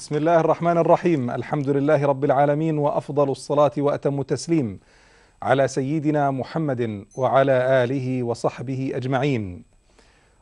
بسم الله الرحمن الرحيم الحمد لله رب العالمين وافضل الصلاه واتم التسليم على سيدنا محمد وعلى اله وصحبه اجمعين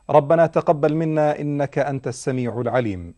ربنا تقبل منا انك انت السميع العليم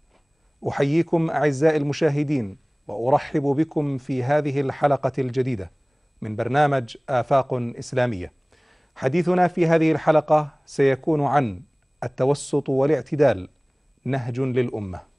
احييكم اعزائي المشاهدين وارحب بكم في هذه الحلقة الجديده من برنامج افاق اسلاميه حديثنا في هذه الحلقة سيكون عن التوسط والاعتدال نهج للامه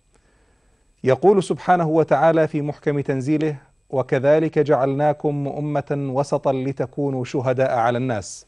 يقول سبحانه وتعالى في محكم تنزيله وكذلك جعلناكم أمة وسطا لتكونوا شهداء على الناس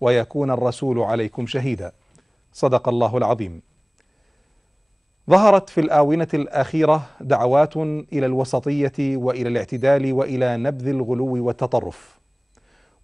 ويكون الرسول عليكم شهيدا. صدق الله العظيم. ظهرت في الآونة الأخيرة دعوات إلى الوسطية وإلى الاعتدال وإلى نبذ الغلو والتطرف.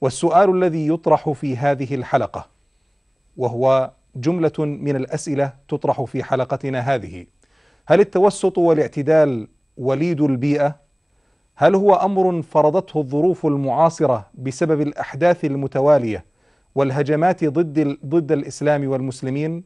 والسؤال الذي يطرح في هذه الحلقة وهو جملة من الأسئلة تطرح في حلقتنا هذه هل التوسط والاعتدال وليد البيئة؟ هل هو أمر فرضته الظروف المعاصرة بسبب الأحداث المتوالية والهجمات ضد ضد الإسلام والمسلمين؟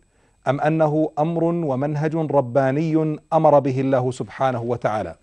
أم أنه أمر ومنهج رباني أمر به الله سبحانه وتعالى؟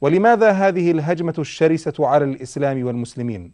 ولماذا هذه الهجمة الشرسة على الإسلام والمسلمين؟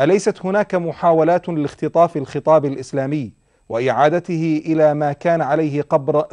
أليست هناك محاولات لاختطاف الخطاب الإسلامي وإعادته إلى ما كان عليه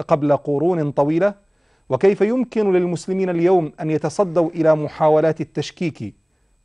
قبل قرون طويلة؟ وكيف يمكن للمسلمين اليوم أن يتصدوا إلى محاولات التشكيك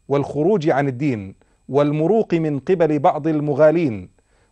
والخروج عن الدين والمروق من قبل بعض المغالين؟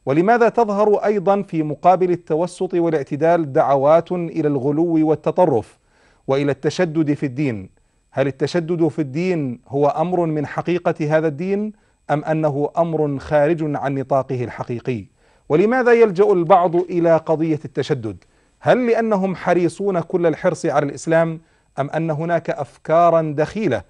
ولماذا تظهر أيضا في مقابل التوسط والاعتدال دعوات إلى الغلو والتطرف وإلى التشدد في الدين؟ هل التشدد في الدين هو أمر من حقيقة هذا الدين أم أنه أمر خارج عن نطاقه الحقيقي؟ ولماذا يلجأ البعض إلى قضية التشدد؟ هل لأنهم حريصون كل الحرص على الإسلام أم أن هناك افكارا دخيلة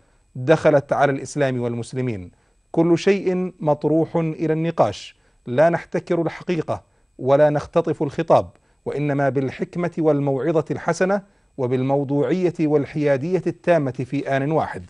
دخلت على الإسلام والمسلمين؟ كل شيء مطروح إلى النقاش. لا نحتكر الحقيقة ولا نختطف الخطاب وإنما بالحكمة والموعظة الحسنة وبالموضوعية والحيادية التامة في آن واحد.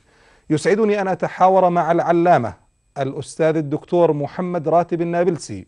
يسعدني أن أتحاور مع العلامة الأستاذ الدكتور محمد راتب النابلسي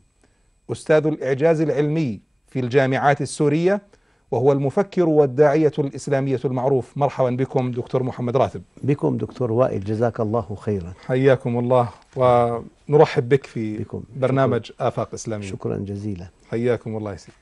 أستاذ الإعجاز العلمي في الجامعات السورية وهو المفكر والداعية الإسلامية المعروف. مرحبا بكم دكتور محمد راتب. بكم دكتور وائل جزاك الله خيرا. حياكم الله. ونرحب بك في بكم. برنامج شكرا. آفاق إسلامية. شكرا جزيلا. حياكم الله يسير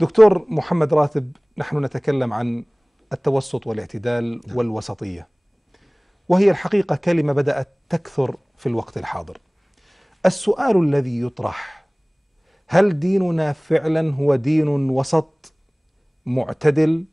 دكتور محمد راتب نحن نتكلم عن التوسط والاعتدال نعم. والوسطية. وهي الحقيقة كلمة بدأت تكثر في الوقت الحاضر. السؤال الذي يطرح هل ديننا فعلا هو دين وسط معتدل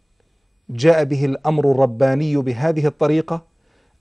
جاء به الأمر الرباني بهذه الطريقة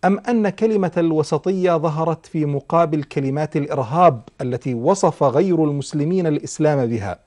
أم أن كلمة الوسطية ظهرت في مقابل كلمات الإرهاب التي وصف غير المسلمين الإسلام بها؟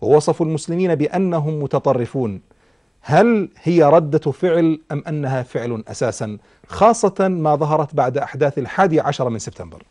ووصفوا المسلمين بأنهم متطرفون. هل هي ردة فعل أم أنها فعل أساسا؟ خاصة ما ظهرت بعد أحداث الحادي عشر من سبتمبر.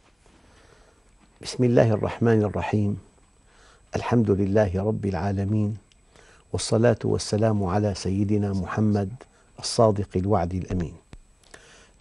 بسم الله الرحمن الرحيم. الحمد لله رب العالمين. والصلاة والسلام على سيدنا محمد الصادق الوعد الأمين.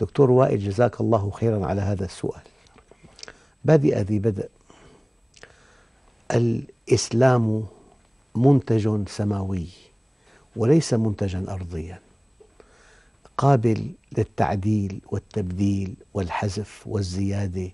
دكتور وائل جزاك الله خيرا على هذا السؤال. بادئ ذي بدء. الإسلام منتج سماوي وليس منتجا أرضيا. قابل للتعديل والتبديل والحذف والزيادة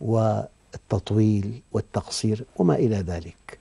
والتطويل والتقصير وما إلى ذلك.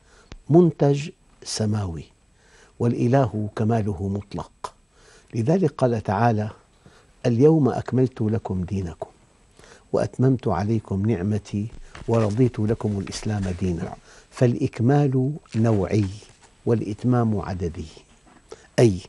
منتج سماوي. والإله كماله مطلق. لذلك قال تعالى اليوم أكملت لكم دينكم وأتممت عليكم نعمتي ورضيت لكم الإسلام دينا. فالإكمال نوعي والإتمام عددي. أي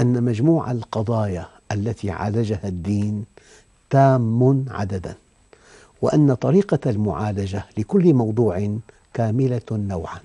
أن مجموع القضايا التي عالجها الدين تام عددا وأن طريقة المعالجة لكل موضوع كاملة نوعا.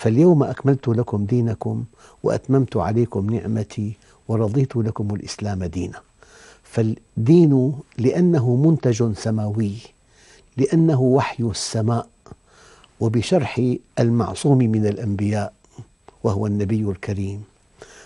فاليوم أكملت لكم دينكم وأتممت عليكم نعمتي ورضيت لكم الإسلام دينا. فالدين لأنه منتج سماوي لأنه وحي السماء وبشرح المعصوم من الأنبياء وهو النبي الكريم.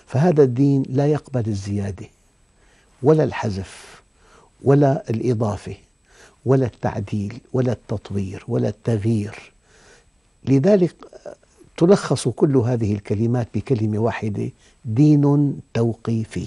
فهذا الدين لا يقبل الزيادة ولا الحذف ولا الإضافة ولا التعديل ولا التطوير ولا التغيير. لذلك تلخص كل هذه الكلمات بكلمة واحدة دين توقيفي.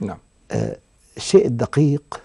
نعم. آه، الشيء الدقيق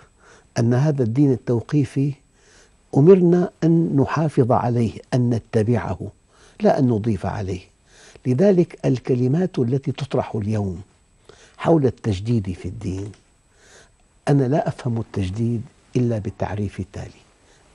أن هذا الدين التوقيفي أمرنا أن نحافظ عليه أن نتبعه لا أن نضيف عليه. لذلك الكلمات التي تطرح اليوم حول التجديد في الدين أنا لا أفهم التجديد إلا بالتعريف التالي.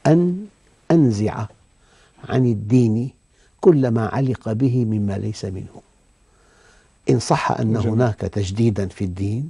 أن أنزع عن الدين كل ما علق به مما ليس منه. إن صح أن جميل. هناك تجديدا في الدين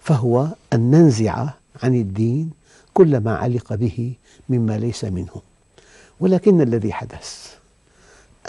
فهو أن ننزع عن الدين كل ما علق به مما ليس منه. ولكن الذي حدث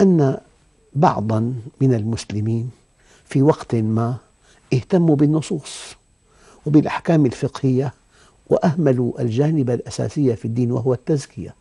أن بعضا من المسلمين في وقت ما اهتموا بالنصوص وبالأحكام الفقهية وأهملوا الجانب الأساسي في الدين وهو التزكية.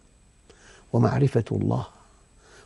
ومعرفة الله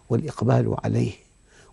والإقبال عليه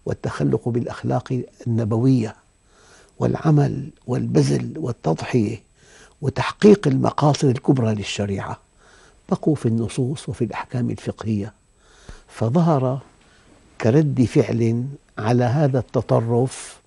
والتخلق بالأخلاق النبوية والعمل والبذل والتضحية وتحقيق المقاصد الكبرى للشريعة. بقوا في النصوص وفي الأحكام الفقهية. فظهر كرد فعل على هذا التطرف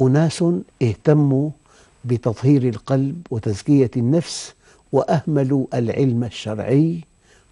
أناس اهتموا بتطهير القلب وتزكية النفس وأهملوا العلم الشرعي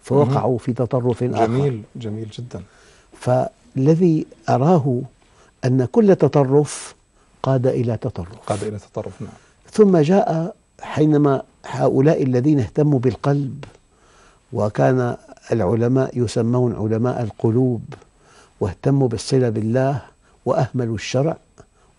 فوقعوا في تطرف آخر. جميل جميل جدا. فالذي أراه أن كل تطرف قاد إلى تطرف. قاد إلى تطرف نعم. ثم جاء حينما هؤلاء الذين اهتموا بالقلب وكان العلماء يسمون علماء القلوب واهتموا بالصلة بالله وأهملوا الشرع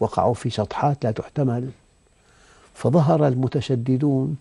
وقعوا في شطحات لا تحتمل. فظهر المتشددون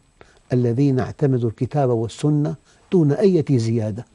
الذين اعتمدوا الكتاب والسنة دون أي زيادة.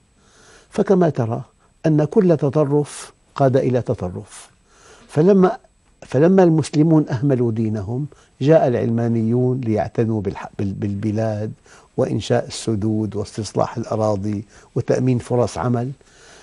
فكما ترى أن كل تطرف قاد إلى تطرف. فلما فلما المسلمون أهملوا دينهم جاء العلمانيون ليعتنوا بالبلاد وإنشاء السدود واستصلاح الأراضي وتأمين فرص عمل.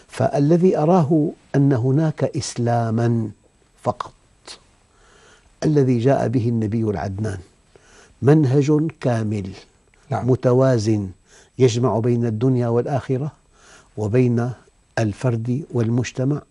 فالذي أراه أن هناك إسلاما فقط الذي جاء به النبي العدنان منهج كامل نعم. متوازن يجمع بين الدنيا والآخرة وبين الفرد والمجتمع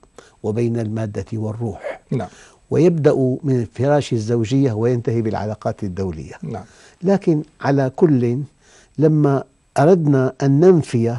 وبين المادة والروح. نعم. ويبدأ من فراش الزوجية وينتهي بالعلاقات الدولية. نعم. لكن على كل لما أردنا أن ننفي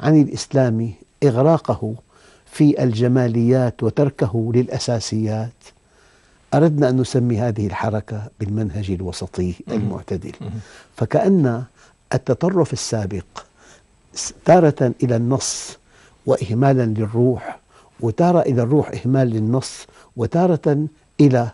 عن الإسلام إغراقه في الجماليات وتركه للأساسيات أردنا أن نسمي هذه الحركة بالمنهج الوسطي المعتدل. فكأن التطرف السابق تارة إلى النص وإهمالا للروح وتارة إلى الروح إهمال للنص وتارة إلى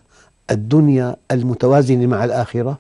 الدنيا المتوازنة مع الآخرة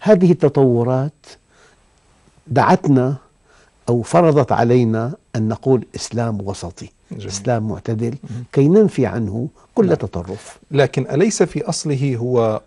هذه التطورات دعتنا أو فرضت علينا أن نقول إسلام وسطي جميل. إسلام معتدل كي ننفي عنه كل نعم. تطرف لكن أليس في أصله هو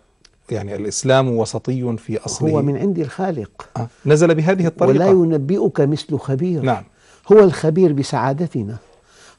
يعني الإسلام وسطي في أصله. هو من عند الخالق. آه. نزل بهذه الطريقة. ولا ينبئك مثل خبير. نعم. هو الخبير بسعادتنا.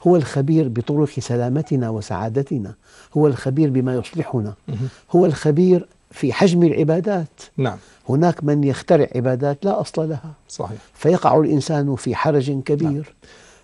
هو الخبير بطرق سلامتنا وسعادتنا. هو الخبير بما يصلحنا. هو الخبير في حجم العبادات. نعم. هناك من يخترع عبادات لا أصل لها. صحيح. فيقع الإنسان في حرج كبير. نعم.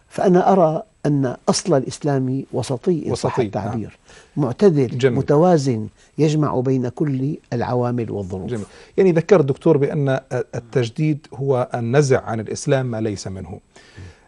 فأنا أرى أن أصل الإسلام وسطي إن صح التعبير. معتدل جميل. متوازن يجمع بين كل العوامل والظروف. جميل. يعني ذكر الدكتور بأن التجديد هو النزع عن الإسلام ما ليس منه.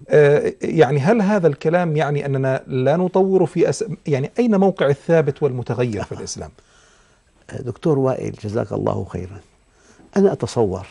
آه، يعني هل هذا الكلام يعني أننا لا نطور في أس... يعني أين موقع الثابت والمتغير في الإسلام؟ دكتور وائل جزاك الله خيرا. أنا أتصور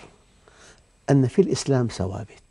أن في الإسلام ثوابت.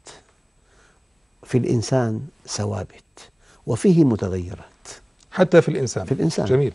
في الإنسان ثوابت وفيه متغيرات حتى في الإنسان في الإنسان. جميل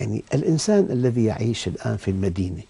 يعني الإنسان الذي يعيش الآن في المدينة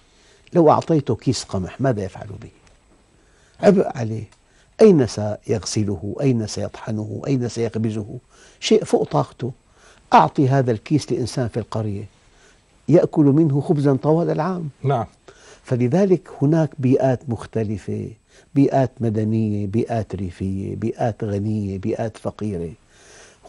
لو أعطيته كيس قمح ماذا يفعل به؟ عبء عليه أين سيغسله؟ أين سيطحنه؟ أين سيخبزه؟ شيء فوق طاقته أعطي هذا الكيس لإنسان في القرية يأكل منه خبزا طوال العام نعم فلذلك هناك بيئات مختلفة بيئات مدنية بيئات ريفية بيئات غنية بيئات فقيرة.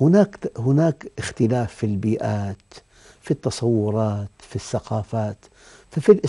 هناك هناك اختلاف في البيئات في التصورات في الثقافات. ففي,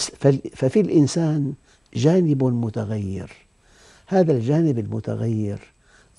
ففي الإنسان جانب متغير. هذا الجانب المتغير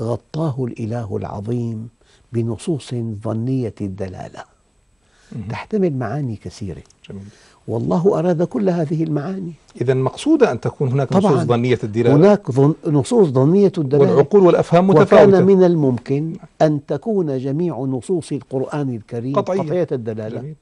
غطاه الإله العظيم بنصوص ظنية الدلالة. تحتمل معاني كثيرة. جميل. والله أراد كل هذه المعاني. إذا مقصودة أن تكون هناك طبعاً. نصوص ظنية الدلالة. هناك ظن... نصوص ظنية الدلالة. والعقول والأفهام وكان متفاوتة من الممكن أن تكون جميع نصوص القرآن الكريم قطعية. قطعية الدلالة. جميل.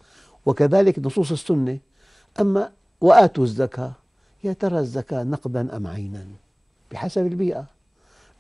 وكذلك نصوص السنة. أما وآتوا الزكاة يا ترى الزكاة نقدا أم عينا؟ بحسب البيئة.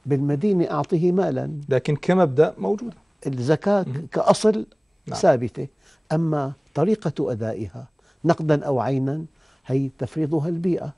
بالمدينة أعطه مالا. لكن كمبدأ موجودة الزكاة. كأصل نعم. ثابتة. أما طريقة أدائها نقدا أو عينا هي تفرضها البيئة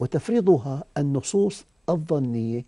وتفرضها النصوص الظنية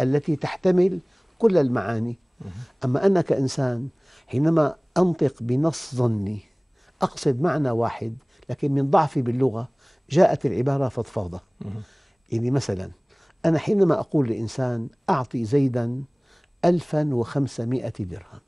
التي تحتمل كل المعاني. أما أنا كإنسان حينما أنطق بنص ظني أقصد معنى واحد لكن من ضعفي باللغة جاءت العبارة فضفاضة. يعني مثلا أنا حينما أقول لإنسان أعطي زيدا ألفا وخمسمائة درهم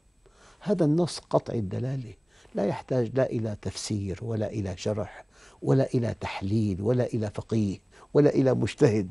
هذا النص قطع الدلالة. لا يحتاج لا إلى تفسير ولا إلى شرح ولا إلى تحليل ولا إلى فقيه ولا إلى مجتهد.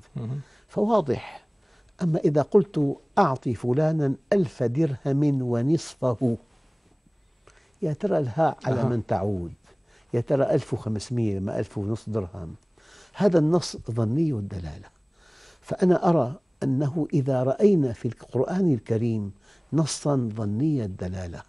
فواضح. أما إذا قلت أعطي فلانا ألف درهم ونصفه يا ترى الهاء على. من تعود؟ يا ترى ألف وخمسمية ما ألف ونصف درهم؟ هذا النص ظني الدلالة. فأنا أرى أنه إذا رأينا في القرآن الكريم نصا ظني الدلالة.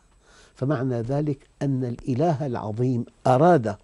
فمعنى ذلك أن الإله العظيم أراد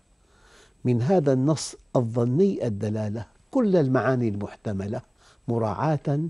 من هذا النص الظني الدلالة كل المعاني المحتملة مراعاة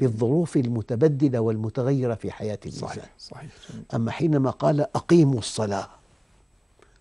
للظروف المتبدلة والمتغيرة في حياة الإنسان. صحيح صحيح. أما حينما قال أقيموا الصلاة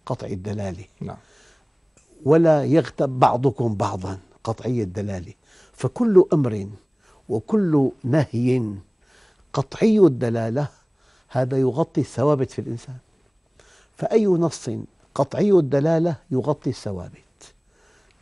قطع الدلالة. نعم. ولا يغتب بعضكم بعضا قطعي الدلالة. فكل أمر وكل نهي قطعي الدلالة هذا يغطي الثوابت في الإنسان. فأي نص قطعي الدلالة يغطي الثوابت.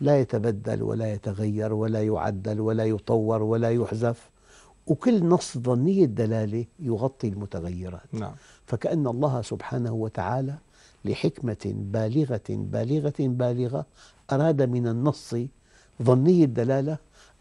لا يتبدل ولا يتغير ولا يعدل ولا يطور ولا يحذف. وكل نص ظني الدلالة يغطي المتغيرات. نعم. فكأن الله سبحانه وتعالى لحكمة بالغة بالغة بالغة أراد من النص ظني الدلالة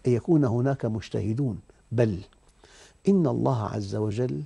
أن يكون هناك مجتهدون. بل إن الله عز وجل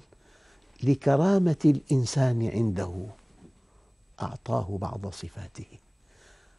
لكرامة الإنسان عنده. أعطاه بعض صفاته.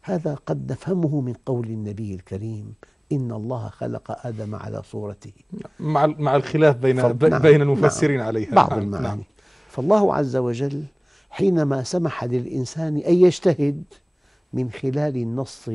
هذا قد نفهمه من قول النبي الكريم إن الله خلق آدم على صورته. مع مع الخلاف بين فض- بي- نعم، بين المفسرين عليها. بعض نعم، المعاني. نعم. فالله عز وجل حينما سمح للإنسان أن يجتهد من خلال النص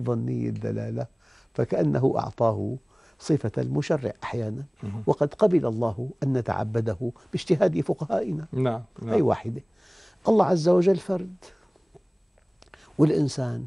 ظني الدلالة فكأنه أعطاه صفة المشرع أحيانا. وقد قبل الله أن نتعبده باجتهاد فقهائنا. نعم نعم. أي واحدة. الله عز وجل فرد. والإنسان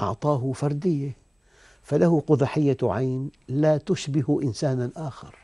أعطاه فردية فله قذحية عين لا تشبه إنسانا آخر.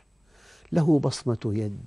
له بصمة يد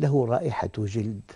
له رائحة جلد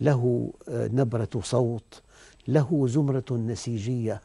له آه، نبرة صوت له زمرة نسيجية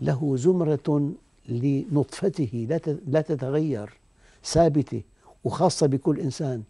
له زمرة لنطفته لا تتغير. ثابتة وخاصة بكل إنسان.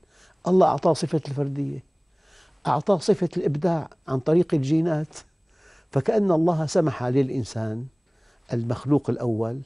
الله أعطاه صفة الفردية أعطاه صفة الإبداع عن طريق الجينات. فكأن الله سمح للإنسان المخلوق الأول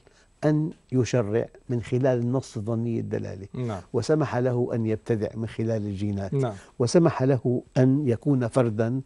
أن يشرع من خلال النص الظني الدلالة. نعم. وسمح له أن يبتدع من خلال الجينات. نعم. وسمح له أن يكون فردا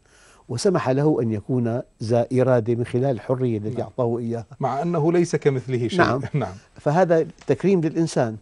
وسمح له أن يكون ذا إرادة من خلال الحرية التي نعم. أعطاه إياها. مع أنه ليس كمثله شيء. نعم. نعم. فهذا تكريم للإنسان.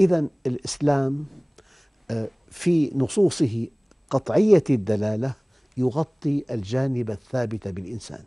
إذا الإسلام آه، في نصوصه قطعية الدلالة يغطي الجانب الثابت بالإنسان.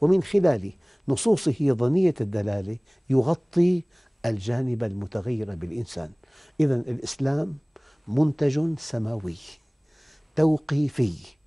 ومن خلال نصوصه ظنية الدلالة يغطي الجانب المتغير بالإنسان. إذا الإسلام منتج سماوي توقيفي.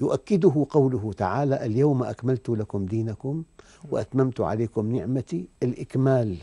يؤكده قوله تعالى اليوم أكملت لكم دينكم وأتممت عليكم نعمتي. الإكمال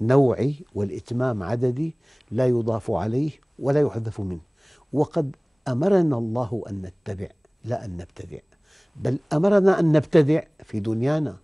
نوعي والإتمام عددي لا يضاف عليه ولا يحذف منه. وقد أمرنا الله أن نتبع لا أن نبتدع. بل أمرنا أن نبتدع في دنيانا.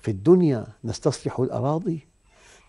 في الدنيا نستصلح الأراضي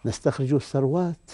نستخرج الثروات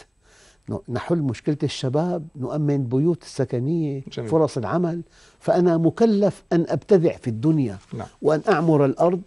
نحل مشكلة الشباب نؤمن بيوت السكنية جميل. فرص العمل. فأنا مكلف أن أبتدع في الدنيا نعم. وأن أعمر الأرض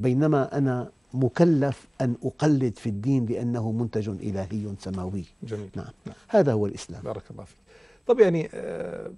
بينما أنا مكلف أن أقلد في الدين لأنه منتج إلهي سماوي. جميل. نعم. نعم. هذا هو الإسلام. بارك الله فيك. طب يعني آه،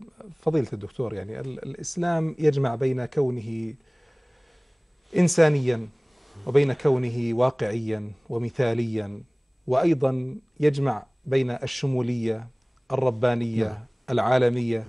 فضيلة الدكتور يعني ال- الإسلام يجمع بين كونه انسانيا وبين كونه واقعيا ومثاليا وأيضا يجمع بين الشمولية الربانية نعم. العالمية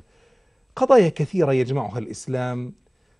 قضايا كثيرة يجمعها الإسلام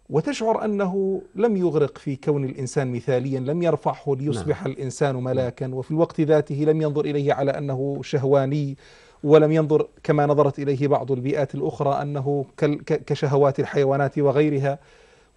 وتشعر أنه لم يغرق في كون الإنسان مثاليا لم يرفعه ليصبح نعم. الإنسان ملاكا وفي الوقت ذاته لم ينظر إليه على أنه شهواني ولم ينظر كما نظرت إليه بعض البيئات الأخرى أنه كال- ك- كشهوات الحيوانات وغيرها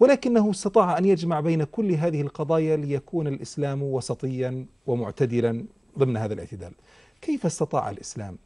ولكنه استطاع أن يجمع بين كل هذه القضايا ليكون الإسلام وسطيا ومعتدلا ضمن هذا الاعتدال. كيف استطاع الإسلام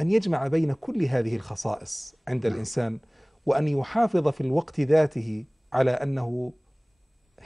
أن يجمع بين كل هذه الخصائص عند. الإنسان وأن يحافظ في الوقت ذاته على أنه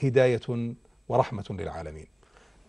هداية ورحمة للعالمين.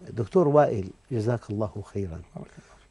دكتور وائل جزاك الله خيرا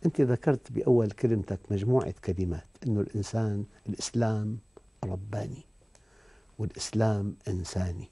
أنت ذكرت بأول كلمتك مجموعة كلمات أنه الإنسان الإسلام رباني والإسلام إنساني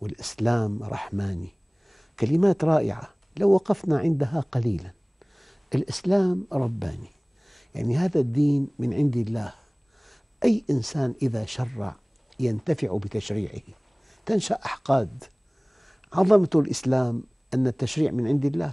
والإسلام رحماني كلمات رائعة لو وقفنا عندها قليلا الإسلام رباني. يعني هذا الدين من عند الله. أي إنسان إذا شرع ينتفع بتشريعه. تنشأ أحقاد. عظمة الإسلام أن التشريع من عند الله.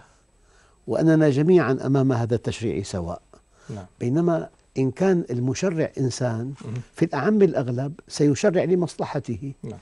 وأننا جميعا أمام هذا التشريع سواء. نعم. بينما إن كان المشرع إنسان. في الأعم الأغلب سيشرع لمصلحته. نعم.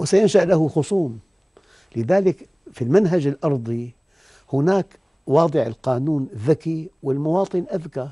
وسينشأ له خصوم. لذلك في المنهج الأرضي هناك واضع القانون ذكي والمواطن أذكى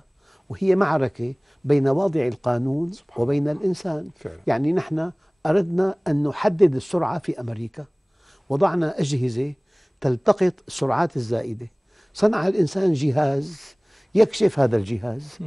وهي معركة بين واضع القانون وبين الإنسان. فعلا. يعني نحن أردنا أن نحدد السرعة في أمريكا. وضعنا أجهزة تلتقط السرعات الزائدة. صنع الإنسان جهاز يكشف هذا الجهاز.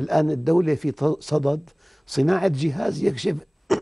الآن الدولة في صدد صناعة جهاز يكشف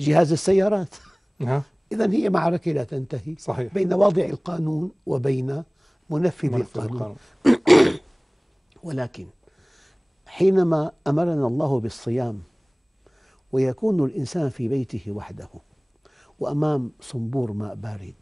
جهاز السيارات. ها إذا هي معركة لا تنتهي. صحيح. بين واضع القانون وبين منفذ القانون. ولكن حينما أمرنا الله بالصيام ويكون الإنسان في بيته وحده وأمام صنبور ماء بارد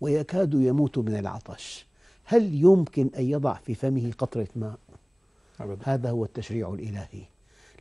ويكاد يموت من العطش هل يمكن أن يضع في فمه قطرة ماء؟ أبدا. هذا هو التشريع الإلهي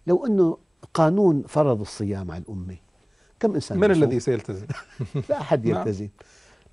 لو أنه قانون فرض الصيام على الأمة كم إنسان من؟ الذي سيلتزم؟ لا أحد نعم. يلتزم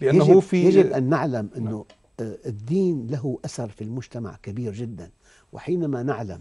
لأنه يجب, في يجب أن نعلم أنه آه، الدين له أثر في المجتمع كبير جدا. وحينما نعلم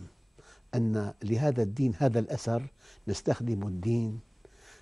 أن لهذا الدين هذا الأثر نستخدم الدين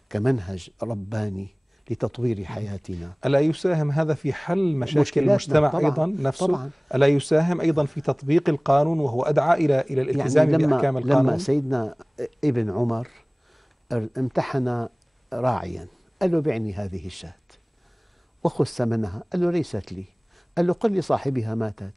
كمنهج رباني لتطوير حياتنا. ألا يساهم هذا في حل مشاكل المجتمع طبعاً، أيضا؟ نفسه؟ طبعا. ألا يساهم أيضا في تطبيق القانون وهو أدعى إلى إلى الالتزام يعني لما بأحكام القانون؟ لما سيدنا ابن عمر امتحن راعيا قال له بعني هذه الشاة. وخذ ثمنها قال له ليست لي. قال له قل لصاحبها ماتت.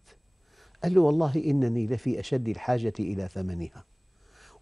قال له والله إنني لفي أشد الحاجة إلى ثمنها.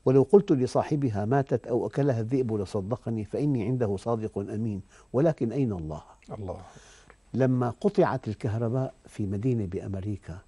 ولو قلت لصاحبها ماتت أو أكلها الذئب لصدقني فإني عنده صادق أمين. ولكن أين الله؟ الله. لما قطعت الكهرباء في مدينة بأمريكا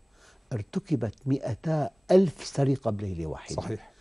ارتكبت مئتا ألف سرقة بليلة واحدة. صحيح.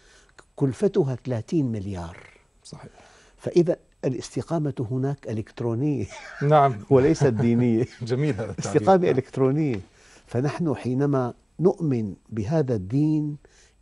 كلفتها 30 مليار. صحيح. فإذا الاستقامة هناك إلكترونية. نعم. وليست دينية. جميل هذا التعبير. استقامة إلكترونية. فنحن حينما نؤمن بهذا الدين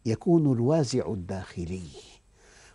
يكون الوازع الداخلي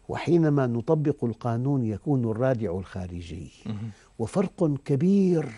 وحينما نطبق القانون يكون الرادع الخارجي. وفرق كبير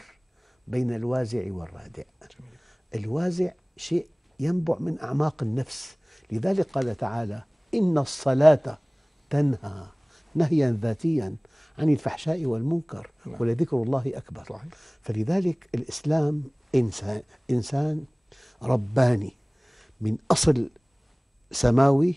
بين الوازع والرادع. الوازع شيء ينبع من أعماق النفس. لذلك قال تعالى إن الصلاة تنهى نهيا ذاتيا عن الفحشاء والمنكر نعم. ولذكر الله أكبر. صحيح. فلذلك الإسلام إنسان, إنسان رباني من أصل سماوي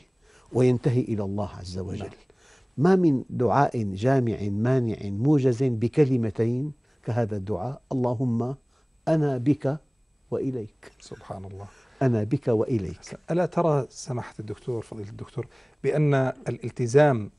وينتهي إلى الله عز وجل. نعم. ما من دعاء جامع مانع موجز بكلمتين كهذا الدعاء. اللهم أنا بك وإليك. سبحان الله أنا بك وإليك. ألا ترى سماحة الدكتور فضيلة الدكتور بأن الالتزام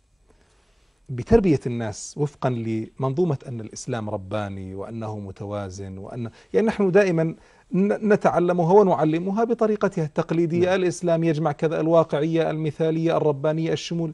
بتربية الناس وفقا لمنظومة أن الإسلام رباني وأنه متوازن وأن يعني نحن دائما نتعلمها ونعلمها بطريقتها التقليدية. نعم. الإسلام يجمع كذا الواقعية المثالية الربانية الشمول.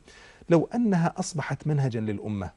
لو أنها أصبحت منهجا للأمة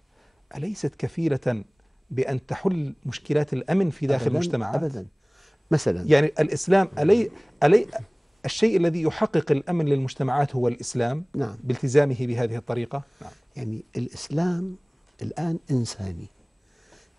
أليست كفيلة بأن تحل مشكلات الأمن في داخل أبداً المجتمعات أبدا. مثلا. يعني الإسلام ألي ألي الشيء الذي يحقق الأمن للمجتمعات هو الإسلام؟ نعم. بالتزامه بهذه الطريقة؟ نعم. يعني الإسلام الآن إنساني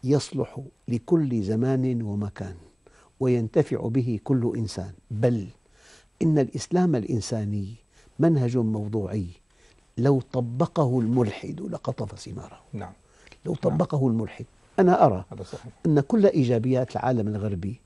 يصلح لكل زمان ومكان وينتفع به كل إنسان. بل إن الإسلام الإنساني منهج موضوعي. لو طبقه الملحد لقطف ثماره. نعم. لو طبقه الملحد. أنا أرى هذا صحيح. أن كل إيجابيات العالم الغربي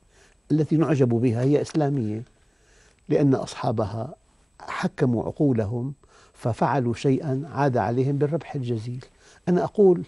التي نعجب بها هي إسلامية لأن أصحابها حكموا عقولهم ففعلوا شيئا عاد عليهم بالربح الجزيل. أنا أقول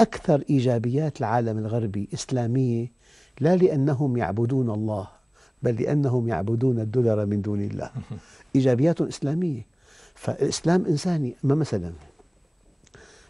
أكثر إيجابيات العالم الغربي إسلامية لا لأنهم يعبدون الله بل لأنهم يعبدون الدولار من دون الله. إيجابيات إسلامية. فالإسلام إنساني ما مثلا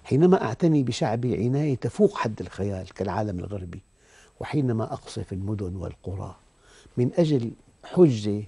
حينما أعتني بشعبي عناية تفوق حد الخيال كالعالم الغربي وحينما أقصف المدن والقرى من أجل حجة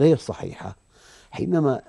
غير صحيحة حينما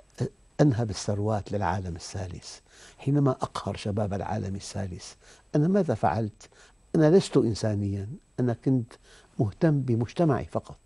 أنهب الثروات للعالم الثالث حينما أقهر شباب العالم الثالث. أنا ماذا فعلت؟ أنا لست إنسانيا أنا كنت مهتم بمجتمعي فقط.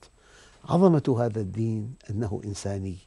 عظمة هذا الدين أنه إنساني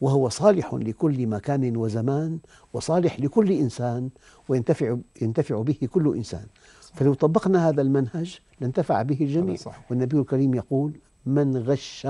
وهو صالح لكل مكان وزمان وصالح لكل إنسان وينتفع ينتفع به كل إنسان. فلو طبقنا هذا المنهج لانتفع به الجميع. والنبي الكريم يقول من غش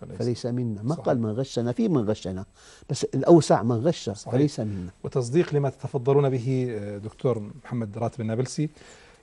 فليس, فليس منا ما صحيح. قال من غشنا في من غشنا بس الأوسع من غش. فليس منا وتصديق لما تتفضلون به دكتور محمد راتب النابلسي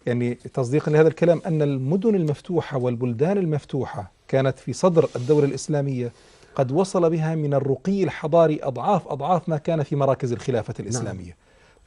يعني تصديقا لهذا الكلام أن المدن المفتوحة والبلدان المفتوحة كانت في صدر الدولة الإسلامية قد وصل بها من الرقي الحضاري أضعاف أضعاف ما كان في مراكز الخلافة الإسلامية نعم.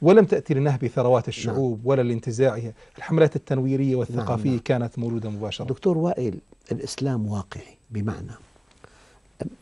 ولم تأتي لنهب ثروات الشعوب نعم. ولا لانتزاعها الحملات التنويرية والثقافية نعم. كانت مولودة مباشرة دكتور وائل الإسلام واقعي بمعنى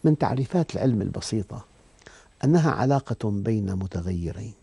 من تعريفات العلم البسيطة أنها علاقة بين متغيرين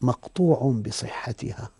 مقطوع بصحتها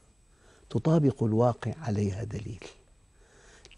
تطابق الواقع عليها دليل.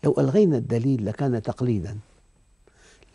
لو ألغينا الدليل لكان تقليدا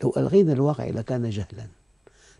لو ألغينا الواقع لكان جهلا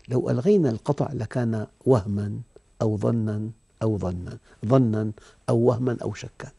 لو ألغينا القطع لكان وهما أو ظنا أو ظنا ظنا أو وهما أو شكا.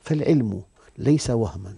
فالعلم ليس وهما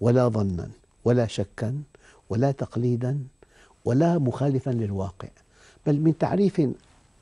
ولا ظنا ولا شكا ولا تقليدا ولا مخالفا للواقع بل من تعريف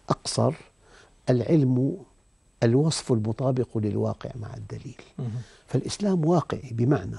أقصر العلم الوصف المطابق للواقع مع الدليل. فالإسلام واقعي بمعنى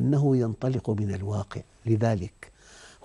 أنه ينطلق من الواقع. لذلك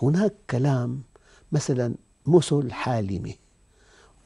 هناك كلام مثلا مثل حالمة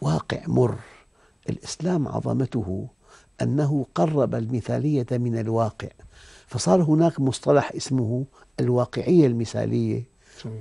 واقع مر. الإسلام عظمته أنه قرب المثالية من الواقع فصار هناك مصطلح اسمه الواقعية المثالية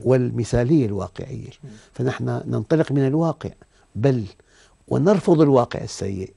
والمثالية الواقعية. فنحن ننطلق من الواقع. بل ونرفض الواقع السيء.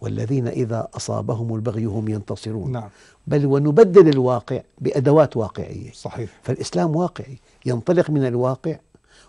والذين إذا أصابهم البغي هم ينتصرون. نعم. بل ونبدل الواقع بأدوات واقعية. صحيح. فالإسلام واقعي. ينطلق من الواقع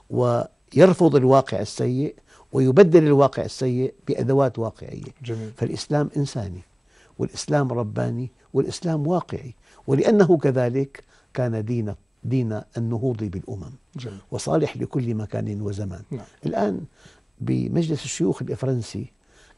ويرفض الواقع السيء ويبدل الواقع السيء بأدوات واقعية. جميل. فالإسلام إنساني والإسلام رباني والإسلام واقعي. ولأنه كذلك كان دين دين النهوض بالأمم جميل. وصالح لكل مكان وزمان نعم. الآن بمجلس الشيوخ الإفرنسي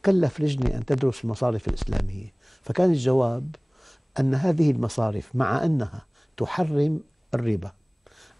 كلف لجنة أن تدرس المصارف الإسلامية فكان الجواب أن هذه المصارف مع أنها تحرم الربا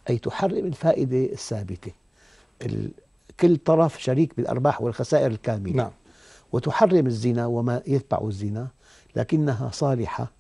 أي تحرم الفائدة الثابتة كل طرف شريك بالأرباح والخسائر الكاملة نعم. وتحرم الزنا وما يتبع الزنا لكنها صالحة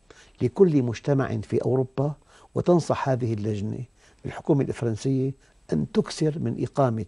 لكل مجتمع في أوروبا وتنصح هذه اللجنة الحكومة الإفرنسية أن تكثر من إقامة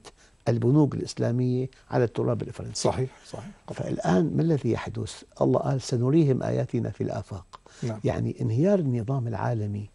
البنوك الإسلامية على التراب الإفرنسي صحيح صحيح فالآن ما الذي يحدث؟ الله قال سنريهم آياتنا في الآفاق نعم. يعني انهيار النظام العالمي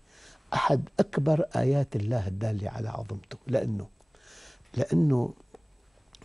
أحد أكبر آيات الله الدالة على عظمته لأنه لأنه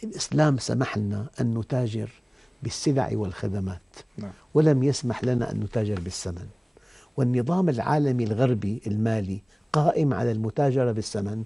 الإسلام سمح لنا أن نتاجر بالسلع والخدمات نعم. ولم يسمح لنا أن نتاجر بالثمن والنظام العالمي الغربي المالي قائم على المتاجرة بالثمن.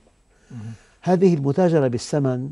هذه المتاجرة بالثمن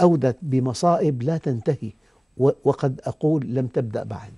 أودت بمصائب لا تنتهي وقد أقول لم تبدأ بعد.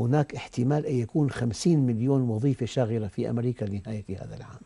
هناك احتمال أن يكون خمسين مليون وظيفة شاغرة في أمريكا لنهاية هذا العام.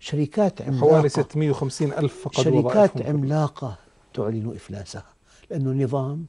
شركات عملاقة حوالي 650 ألف فقط شركات عملاقة تعلن إفلاسها لأنه نظام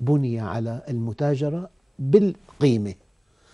بني على المتاجرة بالقيمة.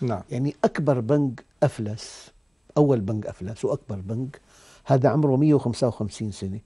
نعم. يعني أكبر بنك أفلس أول بنك أفلس وأكبر بنك هذا عمره 155 سنة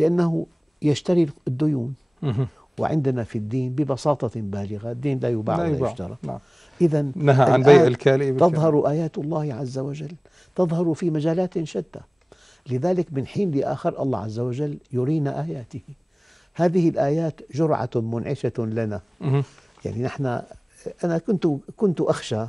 لأنه يشتري الديون وعندنا في الدين ببساطة بالغة الدين لا يباع لا ولا. يشترى نعم. إذا نهى عن بيع بالكالئ. تظهر آيات الله عز وجل تظهر في مجالات شتى لذلك من حين لآخر الله عز وجل يرينا آياته هذه الآيات جرعة منعشة لنا. يعني نحن أنا كنت كنت أخشى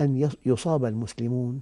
أن يص- يصاب المسلمون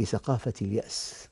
بثقافة اليأس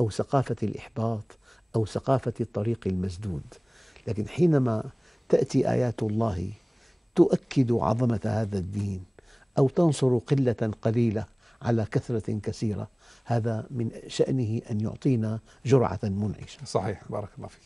أو ثقافة الإحباط أو ثقافة الطريق المسدود. لكن حينما تأتي آيات الله تؤكد عظمة هذا الدين أو تنصر قلة قليلة على كثرة كثيرة هذا من شأنه أن يعطينا جرعة منعشة. صحيح بارك الله فيك.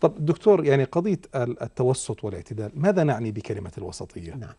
طب دكتور يعني قضية ال- التوسط والاعتدال ماذا نعني بكلمة الوسطية؟ نعم.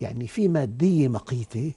يعني في مادية مقيتة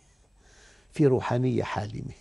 في روحانية حالمة.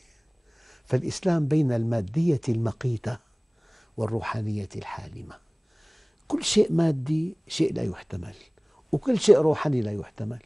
فالإسلام بين المادية المقيتة والروحانية الحالمة. كل شيء مادي شيء لا يحتمل وكل شيء روحاني لا يحتمل.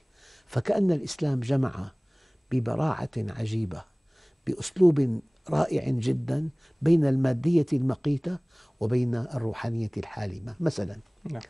فكأن الإسلام جمع ببراعة عجيبة بأسلوب رائع جدا بين المادية المقيتة وبين الروحانية الحالمة. مثلا نعم.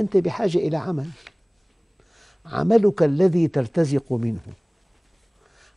أنت بحاجة إلى عمل. عملك الذي ترتزق منه.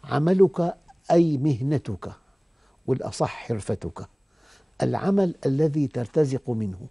عملك أي مهنتك والأصح حرفتك. العمل الذي ترتزق منه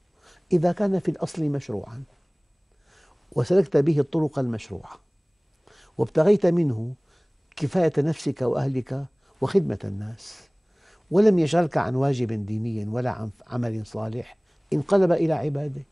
إذا كان في الأصل مشروعا. وسلكت به الطرق المشروعة. وابتغيت منه كفاية نفسك وأهلك وخدمة الناس. ولم يشغلك عن واجب ديني ولا عن عمل صالح. انقلب إلى عبادة.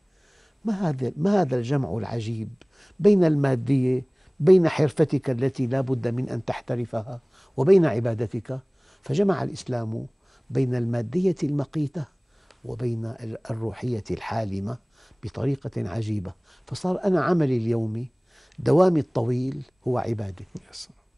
ما هذا الجمع العجيب بين المادية بين حرفتك التي لا بد من أن تحترفها وبين عبادتك فجمع الإسلام بين المادية المقيتة وبين الروحية الحالمة بطريقة عجيبة. فصار أنا عملي اليومي دوامي الطويل هو عبادة.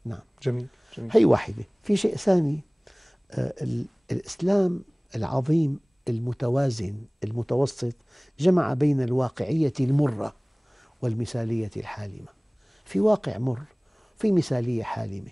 نعم. جميل جميل. هي واحدة. في شيء ثاني آه، ال- الإسلام العظيم المتوازن المتوسط جمع بين الواقعية المرة والمثالية الحالمة. في واقع مر في مثالية حالمة.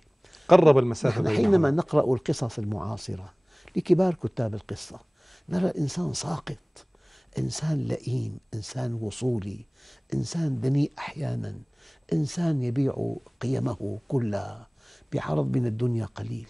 قرب المسافة نحن. حينما نقرأ القصص المعاصرة لكبار كتاب القصة نرى إنسان ساقط إنسان لئيم إنسان وصولي إنسان دنيء أحيانا إنسان يبيع قيمه كلها بعرض من الدنيا قليل.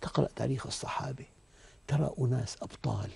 تقرأ تاريخ الصحابة ترى أناس أبطال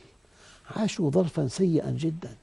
عاشوا ظرفا سيئا جدا.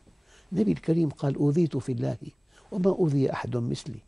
النبي الكريم قال أوذيت في الله وما أوذي أحد مثلي.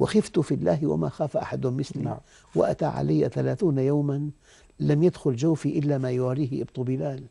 وخفت في الله وما خاف أحد مثلي. نعم. وأتى علي ثلاثون يوما لم يدخل جوفي إلا ما يواريه إبط بلال.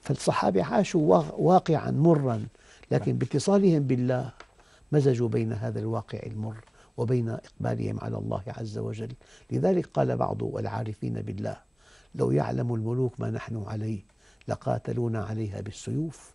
فالصحابة عاشوا وا- واقعا مرا لكن باتصالهم بالله مزجوا بين هذا الواقع المر وبين إقبالهم على الله عز وجل. لذلك قال بعض العارفين بالله لو يعلم الملوك ما نحن عليه لقاتلونا عليها بالسيوف.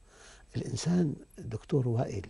الإنسان دكتور وائل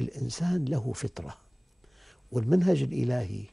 الإنسان له فطرة. والمنهج الإلهي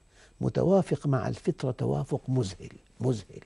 متوافق مع الفطرة توافق مذهل مذهل.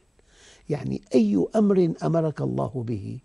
يعني أي أمر أمرك الله به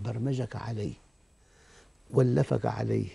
برمجك عليه ولفك عليه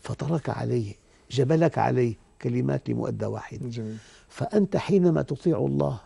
فطرك عليه جبلك عليه كلمات لمؤدى واحد جميل. فأنت حينما تطيع الله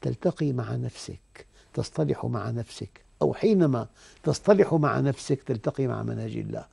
تلتقي مع نفسك تصطلح مع نفسك أو حينما تصطلح مع نفسك تلتقي مع منهج الله.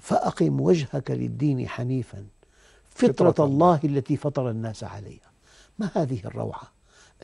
فأقم وجهك للدين حنيفا. فطرة, فطرة الله. التي فطر الناس عليها. ما هذه الروعة؟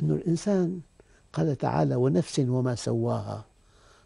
أن الإنسان قال تعالى ونفس وما سواها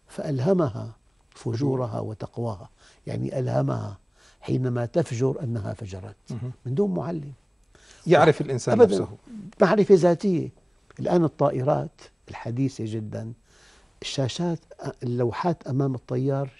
فألهمها فجورها وتقواها. يعني ألهمها حينما تفجر أنها فجرت. من دون معلم. يعرف الإنسان أبدا. نفسه. معرفة ذاتية. الآن الطائرات الحديثة جدا. الشاشات اللوحات أمام الطيار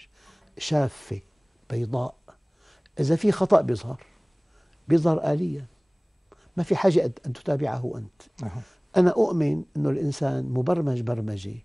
شافة بيضاء. إذا في خطأ بيظهر. بيظهر آليا. ما في حاجة أن تتابعه أنت. أها. أنا أؤمن أن الإنسان مبرمج برمجة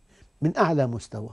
من أعلى مستوى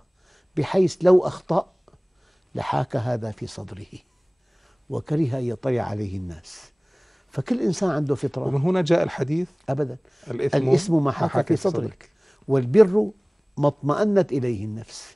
بحيث لو أخطأ لحاك هذا في صدره وكره أن يطلع عليه الناس. فكل إنسان عنده فطرة. ومن هنا جاء الحديث. أبدا. الإثم, الاسم ما حاك في صدرك. والبر ما اطمأنت إليه النفس.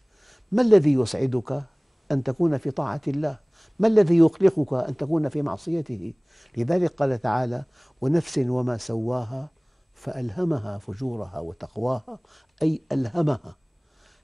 ما الذي يسعدك أن تكون في طاعة الله؟ ما الذي يقلقك أن تكون في معصيته؟ لذلك قال تعالى ونفس وما سواها فألهمها فجورها وتقواها أي ألهمها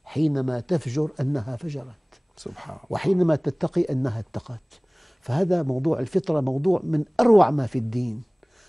حينما تفجر أنها فجرت سبحان الله. وحينما تتقي أنها اتقت. فهذا موضوع الفطرة موضوع من أروع ما في الدين.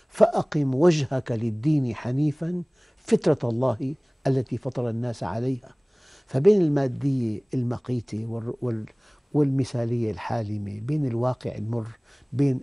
فأقم وجهك للدين حنيفا فطرة الله التي فطر الناس عليها. فبين المادية المقيتة والمثالية الحالمة بين الواقع المر بين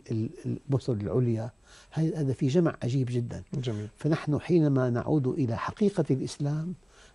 المثل العليا هذا في جمع عجيب جدا جميل. فنحن حينما نعود إلى حقيقة الإسلام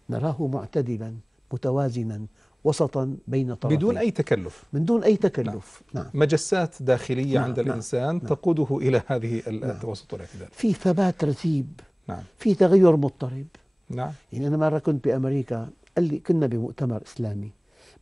نراه معتدلا متوازنا وسطا بين طرفين بدون أي تكلف من دون أي تكلف نعم. نعم. مجسات داخلية نعم. عند نعم. الإنسان نعم. تقوده إلى هذه نعم. التوسط والإعتدال في ثبات رتيب نعم. في تغير مضطرب نعم. يعني أنا مرة كنت بأمريكا قال لي كنا بمؤتمر إسلامي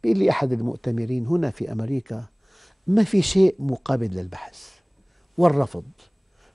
بيقول لي أحد المؤتمرين هنا في أمريكا ما في شيء مقابل للبحث والرفض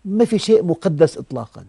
ما في شيء مقدس إطلاقا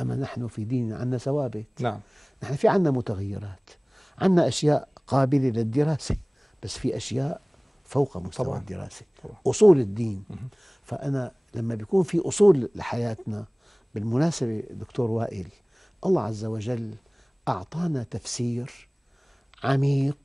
أما نحن في ديننا عندنا ثوابت نعم. نحن في عندنا متغيرات عندنا أشياء قابلة للدراسة بس في أشياء فوق مستوى طبعا. الدراسة طبعا. أصول الدين مه. فأنا لما بيكون في أصول لحياتنا بالمناسبة دكتور وائل الله عز وجل أعطانا تفسير عميق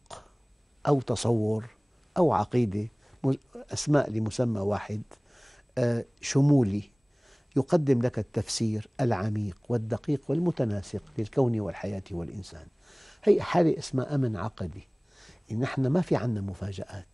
أو تصور أو عقيدة أسماء لمسمى واحد آه، شمولي. يقدم لك التفسير العميق والدقيق والمتناسق للكون والحياة والإنسان. هي حالة اسمها أمن عقدي. إن نحن ما في عنا مفاجآت.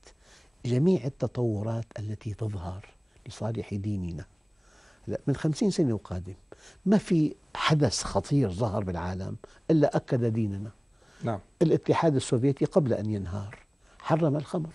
جميع التطورات التي تظهر لصالح ديننا. من خمسين سنة وقادم. ما في حدث خطير ظهر بالعالم إلا أكد ديننا. نعم. الاتحاد السوفيتي قبل أن ينهار. حرم الخمر.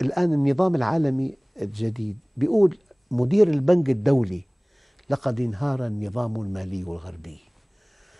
الآن النظام العالمي الجديد بيقول مدير البنك الدولي لقد انهار النظام المالي الغربي.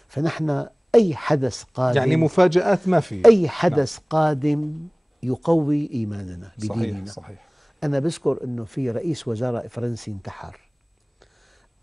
فنحن أي حدث قادم يعني مفاجآت ما في. أي حدث نعم. قادم يقوي إيماننا بديننا. صحيح. صحيح أنا بذكر أنه في رئيس وزراء فرنسي انتحر.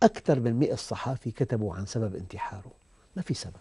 أكثر من مئة صحافي كتبوا عن سبب انتحاره. ما في سبب.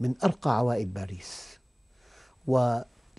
من أرقى عوائل باريس.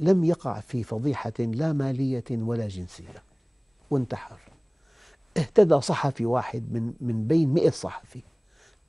ولم يقع في فضيحة لا مالية ولا جنسية. وانتحر. اهتدى صحفي واحد من من بين مئة صحفي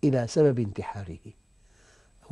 إلى سبب انتحاره.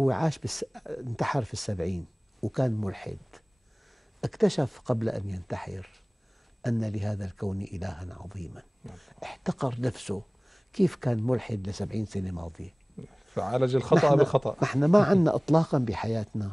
هو عاش بس انتحر في السبعين وكان ملحد. اكتشف قبل أن ينتحر أن لهذا الكون إلها عظيما. احتقر نفسه. كيف كان ملحد لسبعين سنة ماضية؟ فعالج الخطأ بالخطأ. نحن ما عندنا إطلاقا بحياتنا.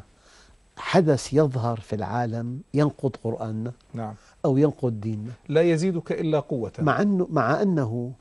حدث يظهر في العالم ينقض قرآننا نعم. أو ينقض ديننا لا يزيدك إلا قوة. مع أنه, مع أنه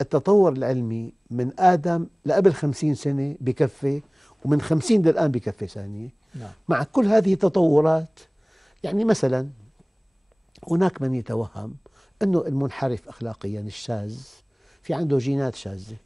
التطور العلمي من آدم لقبل خمسين سنة بكفي ومن خمسين للآن بكفي ثانية. نعم. مع كل هذه التطورات يعني مثلا هناك من يتوهم أنه المنحرف أخلاقيا الشاذ في عنده جينات شاذة.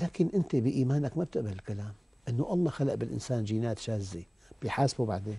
لكن أنت بإيمانك ما بتقبل الكلام. أنه الله خلق بالإنسان جينات شاذة. بيحاسبه بعدين.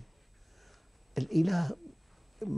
الإله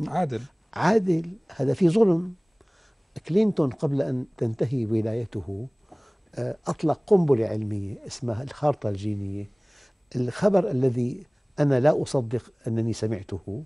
عادل. عادل هذا في ظلم. كلينتون قبل أن تنتهي ولايته آه، أطلق قنبلة علمية اسمها الخارطة الجينية. الخبر الذي أنا لا أصدق أنني سمعته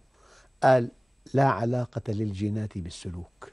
قال لا علاقة للجينات بالسلوك.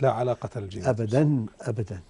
لا علاقة للجينات أبدا أبدا.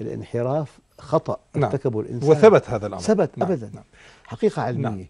الانحراف خطأ. نعم. ارتكبه الإنسان. وثبت هذا الأمر. ثبت نعم. أبدا. نعم. حقيقة علمية. نعم.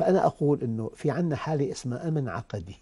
فأنا أقول أنه في عندنا حالة اسمها أمن عقدي.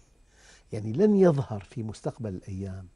يعني لن يظهر في مستقبل الأيام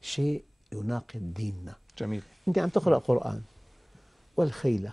شيء يناقض ديننا. جميل. أنت عم تقرأ قرآن والخيل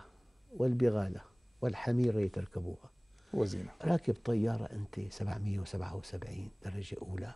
والبغالة والحمير تركبوها وزينة راكب طيارة أنت 777 درجة أولى.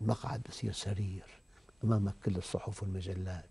المقعد بصير سرير أمامك كل الصحف والمجلات.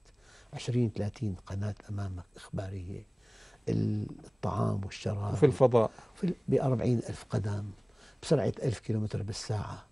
20 30 قناة أمامك إخبارية. الطعام والشراب. وفي الفضاء. ب 40 ألف قدم بسرعة ألف كيلومتر بالساعة.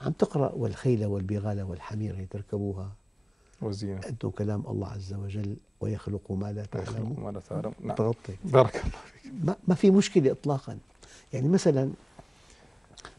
عم تقرأ والخيل والبغال والحمير تركبوها. وزينة. أنتم كلام الله عز وجل ويخلق ما لا تعلمون. ما لا تعلم نعم. تغطي بارك الله فيك. ما, ما في مشكلة إطلاقا. يعني مثلا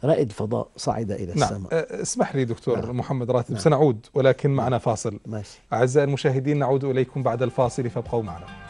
رائد فضاء صعد إلى نعم. السماء. اسمح لي دكتور نعم. محمد راتب نعم. سنعود ولكن معنا فاصل. ماشي. أعزائي المشاهدين نعود إليكم بعد الفاصل فابقوا معنا.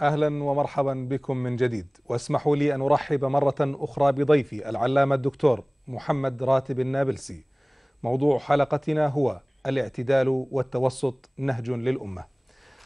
أهلا ومرحبا بكم من جديد. واسمحوا لي أن أرحب مرة أخرى بضيفي العلامة الدكتور محمد راتب النابلسي. موضوع حلقتنا هو الاعتدال والتوسط نهج للأمة.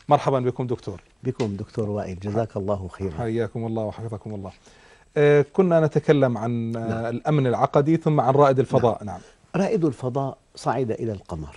مرحبا بكم دكتور. بكم دكتور وائل. جزاك الله خيرا. حياكم الله وحفظكم الله. آه، كنا نتكلم عن آه، نعم. الأمن العقدي ثم عن رائد الفضاء. نعم. رائد الفضاء صعد إلى القمر.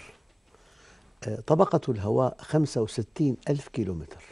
آه، طبقة الهواء 65 ألف كيلومتر.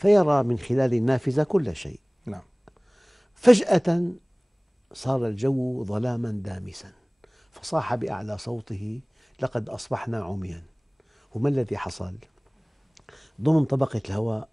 فيرى من خلال النافذة كل شيء. نعم. فجأة صار الجو ظلاما دامسا فصاح بأعلى صوته لقد أصبحنا عميا. وما الذي حصل؟ ضمن طبقة الهواء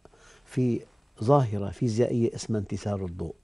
في ظاهرة فيزيائية اسمها انتثار الضوء.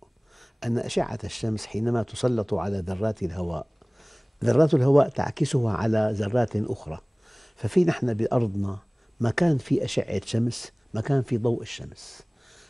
أن أشعة الشمس حينما تسلط على ذرات الهواء ذرات الهواء تعكسها على ذرات أخرى. ففي نحن بأرضنا مكان في أشعة شمس مكان في ضوء الشمس.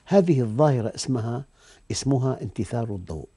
هذه الظاهرة اسمها اسمها انتثار الضوء.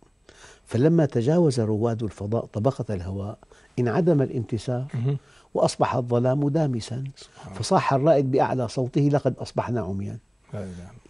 فلما تجاوز رواد الفضاء طبقة الهواء انعدم الانتثار. وأصبح الظلام دامسا. فصاح الرائد بأعلى صوته لقد أصبحنا عميا.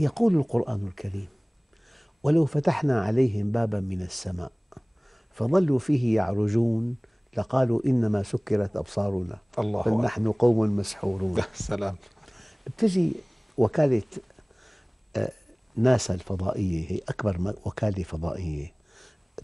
يقول القرآن الكريم ولو فتحنا عليهم بابا من السماء فظلوا فيه يعرجون لقالوا إنما سكرت أبصارنا الله بل نحن قوم مسحورون. سلام. بتجي وكالة آه، ناسا الفضائية هي أكبر وكالة فضائية.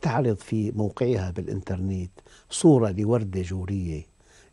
تعرض في موقعها بالإنترنت صورة لوردة جورية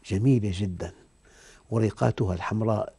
جميلة جدا وريقاتها الحمراء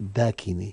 الداكنة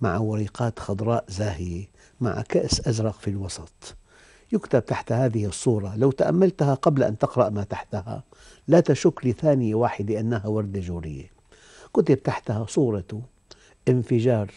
مع وريقات خضراء زاهية مع كأس أزرق في الوسط. يكتب تحت هذه الصورة لو تأملتها قبل أن تقرأ ما تحتها لا تشك لثانية واحدة أنها وردة جورية. كتب تحتها صورة انفجار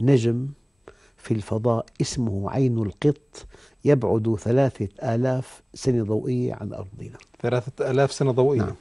نجم في الفضاء اسمه عين القط يبعد ثلاثة آلاف سنة ضوئية عن أرضنا. ثلاثة آلاف سنة ضوئية؟ نعم.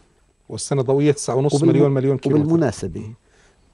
والسنة الضوئية تسعة ونص وبالم- مليون مليون كيلو. وبالمناسبة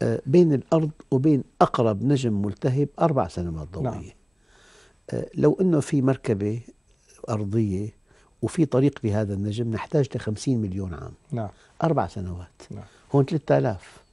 آه، بين الأرض وبين أقرب نجم ملتهب أربع سنوات ضوئية. نعم. آه، لو أنه في مركبة أرضية وفي طريق لهذا النجم نحتاج ل 50 مليون عام. نعم. أربع سنوات. نعم. هون 3000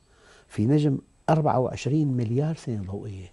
في نجم 24 مليار سنة ضوئية.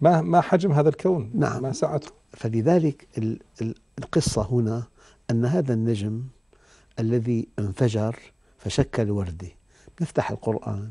ما ما حجم هذا الكون؟ نعم. ما سعته؟ فلذلك ال- ال- القصة هنا أن هذا النجم الذي انفجر فشكل وردة نفتح القرآن.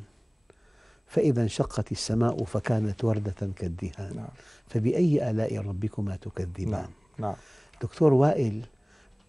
فإذا انشقت السماء فكانت وردة كالدهان. نعم. فبأي آلاء ربكما تكذبان؟ نعم. نعم. دكتور وائل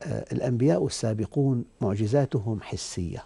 آه، الأنبياء السابقون معجزاتهم حسية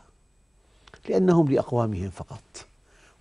لأنهم لأقوامهم فقط.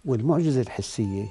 والمعجزة الحسية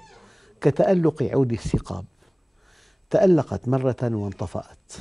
كتألق عود الثقاب. تألقت مرة وانطفأت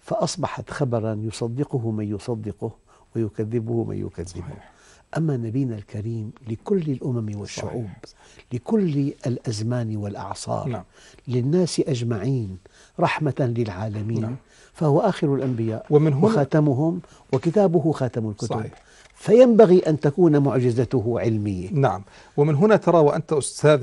فأصبحت خبرا يصدقه من يصدقه ويكذبه من يكذبه. صحيح. أما نبينا الكريم لكل الأمم والشعوب صحيح. لكل الأزمان والأعصار نعم. للناس أجمعين رحمة للعالمين. نعم. فهو آخر الأنبياء ومن هنا وخاتمهم وكتابه خاتم الكتب. صحيح. فينبغي أن تكون معجزته علمية. نعم. ومن هنا ترى وأنت أستاذ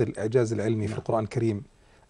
الإعجاز العلمي في نعم. القرآن الكريم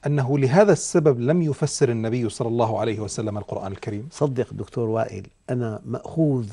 أنه لهذا السبب لم يفسر النبي صلى الله عليه وسلم القرآن الكريم. صدق دكتور وائل أنا مأخوذ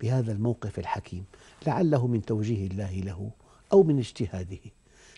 بهذا الموقف الحكيم لعله من توجيه الله له أو من اجتهاده.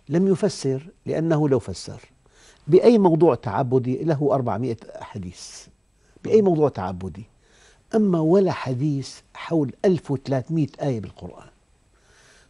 لم يفسر لأنه لو فسر. بأي موضوع تعبدي له 400 حديث بأي موضوع تعبدي. أما ولا حديث حول 1300 آية بالقرآن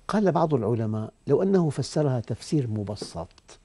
قال بعض العلماء لو أنه فسرها تفسير مبسط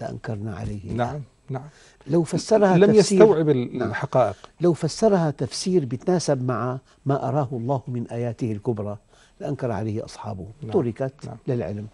لأنكرنا عليه نعم نعم لو فسرها لم تفسير يستوعب نعم. الحقائق لو فسرها تفسير بيتناسب مع ما أراه الله من آياته الكبرى لأنكر عليه أصحابه نعم. تركت نعم. للعلم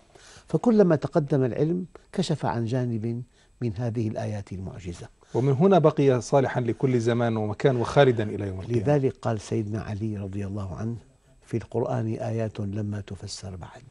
فكلما تقدم العلم كشف عن جانب من هذه الآيات المعجزة ومن هنا بقي صالحا لكل زمان ومكان وخالدا إلى يوم القيامة. لذلك قال سيدنا علي رضي الله عنه في القرآن آيات لما تفسر بعد.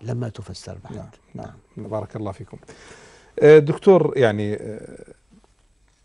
لما تفسر بعد. نعم نعم. بارك الله فيكم. آه، دكتور يعني آه،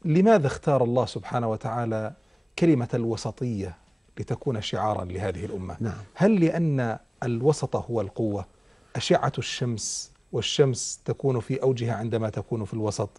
لماذا اختار الله سبحانه وتعالى كلمة الوسطية لتكون شعارا لهذه الأمة؟ نعم. هل لأن الوسط هو القوة؟ أشعة الشمس والشمس تكون في أوجها عندما تكون في الوسط؟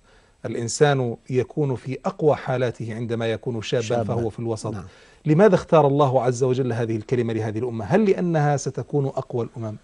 الإنسان يكون في أقوى حالاته عندما يكون شابا, شاباً. فهو في الوسط. نعم. لماذا اختار الله عز وجل هذه الكلمة لهذه الأمة؟ هل لأنها ستكون أقوى الأمم؟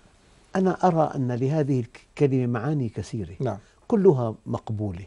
أنا أرى أن لهذه الكلمة معاني كثيرة. نعم. كلها مقبولة.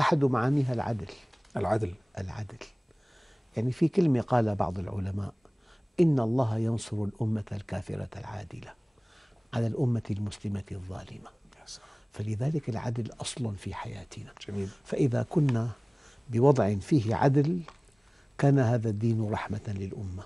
أحد معانيها العدل. العدل. العدل. يعني في كلمة قال بعض العلماء إن الله ينصر الأمة الكافرة العادلة على الأمة المسلمة الظالمة. فلذلك العدل أصل في حياتنا. جميل. فإذا كنا بوضع فيه عدل كان هذا الدين رحمة للأمة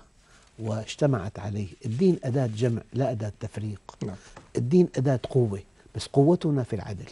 واجتمعت عليه. الدين أداة جمع لا أداة تفريق. نعم. الدين أداة قوة بس قوتنا في العدل.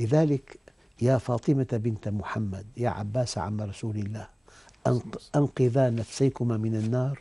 لذلك يا فاطمة بنت محمد يا عباس عم رسول الله أنقذا نفسيكما من النار.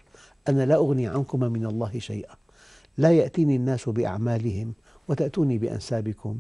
أنا لا أغني عنكما من الله شيئا. لا يأتيني الناس بأعمالهم وتأتوني بأنسابكم.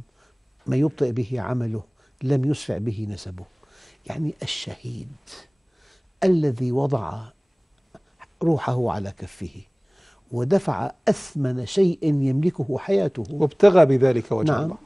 ما يبطئ به عمله لم يسرع به نسبه. يعني الشهيد الذي وضع روحه على كفه ودفع أثمن شيء يملكه حياته. وابتغى بذلك وجه نعم. الله.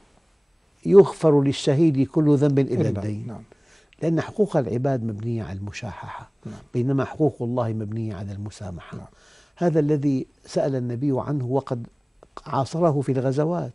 يغفر للشهيد كل ذنب إلا الدين. نعم. لأن حقوق العباد مبنية على المشاححة نعم. بينما حقوق الله مبنية على المسامحة. نعم. هذا الذي سأل النبي عنه وقد عاصره في الغزوات.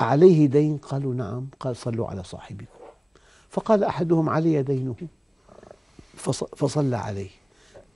أعليه دين؟ قالوا نعم. قال صلوا على صاحبكم. فقال أحدهم علي دينه؟ فصلى عليه.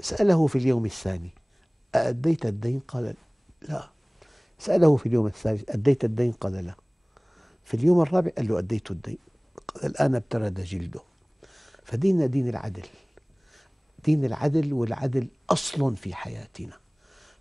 سأله في اليوم الثاني أأديت الدين؟ قال لا. سأله في اليوم الثالث أديت الدين؟ قال لا. في اليوم الرابع قال له أديت الدين. قال الآن ابترد جلده. فديننا دين العدل. دين العدل والعدل أصل في حياتنا.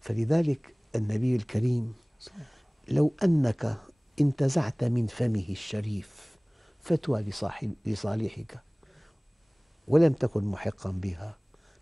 فلذلك النبي الكريم لو أنك انتزعت من فمه الشريف فتوى لصالحك ولم تكن محقا بها.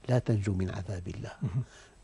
لا تنجو من عذاب الله.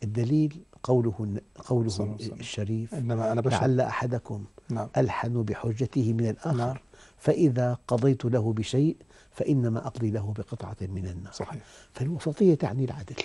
الدليل قوله قوله الشريف إنما أنا بشر. لعل أحدكم نعم. ألحن بحجته من الآخر. نعم. فإذا قضيت له بشيء فإنما أقضي له بقطعة من النار. صحيح. فالوسطية تعني العدل.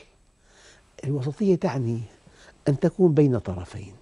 الوسطية تعني أن تكون بين طرفين.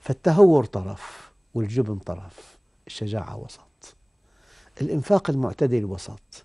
فالتهور طرف والجبن طرف الشجاعة وسط. الإنفاق المعتدل وسط.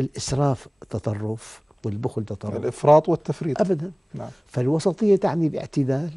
الإسراف تطرف والبخل تطرف. الإفراط والتفريط. أبدا. نعم. فالوسطية تعني الاعتدال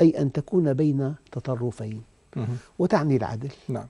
أي أن تكون بين تطرفين. مهم. وتعني العدل. نعم.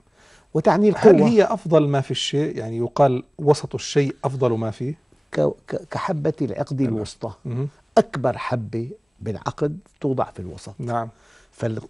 وتعني القوة. هل هي أفضل ما في الشيء؟ يعني يقال وسط الشيء أفضل ما فيه؟ كحبة العقد نعم. الوسطى. أكبر حبة بالعقد توضع في الوسط. نعم.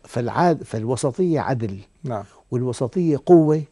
فالعاد فالوسطية عدل. نعم. والوسطية قوة.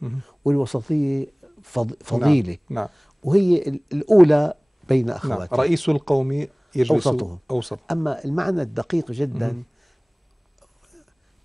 والوسطية فض- فضيلة. نعم. وهي ال- الأولى بين نعم. أخواتها رئيس القوم يجلس أوسطهم. أوسط. أما المعنى الدقيق جدا.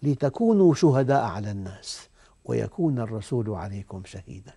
لتكونوا شهداء على الناس ويكون الرسول عليكم شهيدا.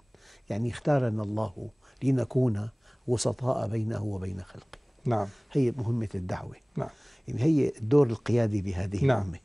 يعني اختارنا الله لنكون وسطاء بينه وبين خلقه. نعم. هي مهمة الدعوة. نعم. يعني هي الدور القيادي لهذه نعم. الأمة.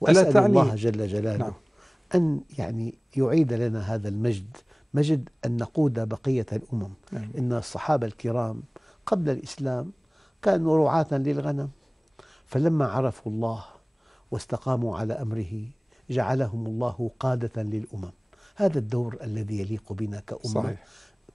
وأسأل تعني- الله جل جلاله نعم. أن يعني يعيد لنا هذا المجد مجد أن نقود بقية الأمم. نعم. إن الصحابة الكرام قبل الإسلام كانوا رعاة للغنم. فلما عرفوا الله واستقاموا على أمره جعلهم الله قادة للأمم. هذا الدور الذي يليق بنا كأمة. صحيح.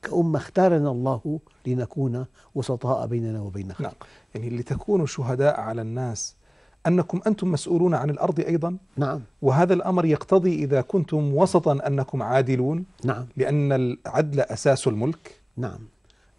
كأمة اختارنا الله لنكون وسطاء بيننا وبين نعم. خلقه يعني لتكونوا شهداء على الناس أنكم أنتم مسؤولون عن الأرض أيضا. نعم. وهذا الأمر يقتضي إذا كنتم وسطا أنكم عادلون. نعم. لأن العدل أساس الملك. نعم.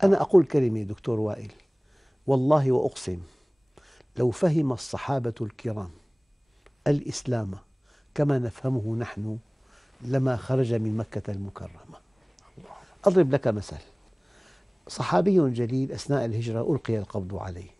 أنا أقول كلمة دكتور وائل. والله وأقسم لو فهم الصحابة الكرام الإسلام كما نفهمه نحن لما خرج من مكة المكرمة. أضرب لك مثل صحابي جليل أثناء الهجرة ألقي القبض عليه.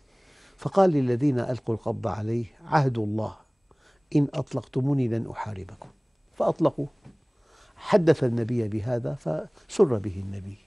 فقال للذين ألقوا القبض عليه عهد الله إن أطلقتموني لن أحاربكم. فأطلقوا. حدث النبي بهذا فسر به النبي.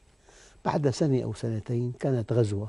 بعد سنة أو سنتين كانت غزوة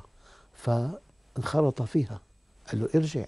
فانخرط فيها. قال له ارجع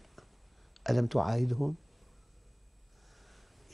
ألم تعاهدهم؟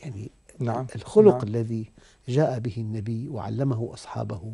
يعني نعم الخلق نعم. الذي جاء به النبي وعلمه أصحابه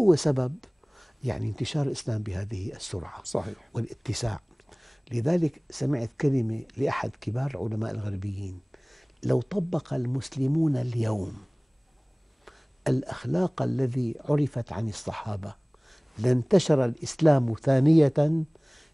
هو سبب يعني انتشار الإسلام بهذه السرعة صحيح. والاتساع. لذلك سمعت كلمة لأحد كبار علماء الغربيين. لو طبق المسلمون اليوم الأخلاق الذي عرفت عن الصحابة لانتشر الإسلام ثانية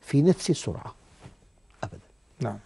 في نفس السرعة. أبدا. نعم.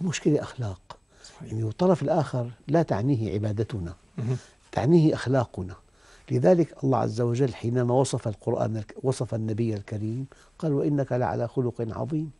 المشكلة أخلاق. صحيح. يعني الطرف الآخر لا تعنيه عبادتنا مهم. تعنيه أخلاقنا. لذلك الله عز وجل حينما وصف القرآن وصف النبي الكريم قال وإنك لعلى خلق عظيم.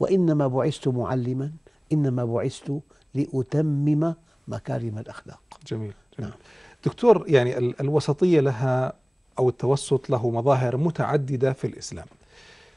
وإنما بعثت معلما إنما بعثت لأتمم مكارم الأخلاق. جميل جميل. نعم. دكتور يعني ال- الوسطية لها أو التوسط له مظاهر متعددة في الإسلام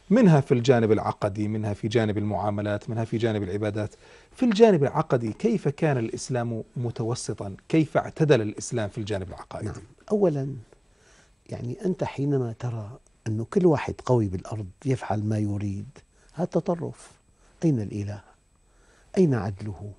منها في الجانب العقدي منها في جانب المعاملات منها في جانب العبادات. في الجانب العقدي كيف كان الإسلام متوسطا؟ كيف اعتدل الإسلام في الجانب العقائدي؟ نعم. أولا يعني أنت حينما ترى أن كل واحد قوي بالأرض يفعل ما يريد هذا تطرف أين الإله؟ أين عدله؟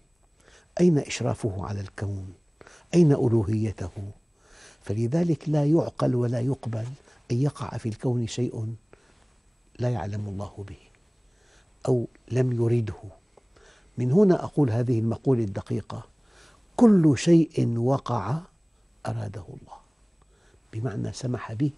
أين إشرافه على الكون؟ أين ألوهيته؟ فلذلك لا يعقل ولا يقبل أن يقع في الكون شيء لا يعلم الله به أو لم يريده من هنا أقول هذه المقولة الدقيقة كل شيء وقع أراده الله بمعنى سمح به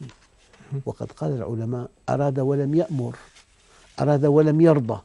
وقد قال العلماء أراد ولم يأمر أراد ولم يرضى.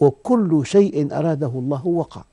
وكل شيء أراده الله وقع.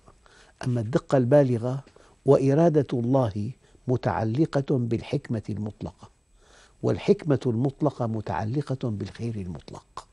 أما الدقة البالغة وإرادة الله متعلقة بالحكمة المطلقة. والحكمة المطلقة متعلقة بالخير المطلق.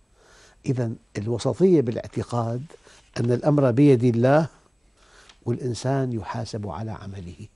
إذا الوسطية بالاعتقاد أن الأمر بيد الله والإنسان يحاسب على عمله.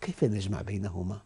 كيف نجمع بينهما؟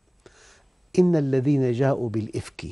إن الذين جاءوا بالإفك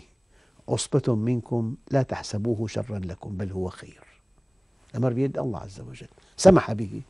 عصبة منكم لا تحسبوه شرا لكم بل هو خير. الأمر بيد الله عز وجل. سمح به.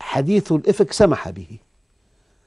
حديث الإفك سمح به.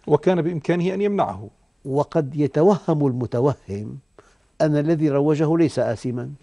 وكان بإمكانه أن يمنعه. وقد يتوهم المتوهم أن الذي روجه ليس آثما.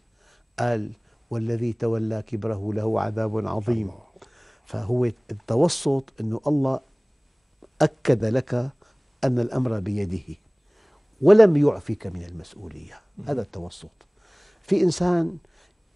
قال والذي تولى كبره له عذاب عظيم. فهو التوسط أنه الله أكد لك أن الأمر بيده. ولم يعفك من المسؤولية. هذا التوسط. في إنسان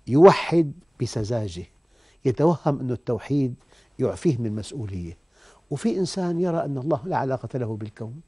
يوحد بسذاجة يتوهم أن التوحيد يعفيه من مسؤولية وفي إنسان يرى أن الله لا علاقة له بالكون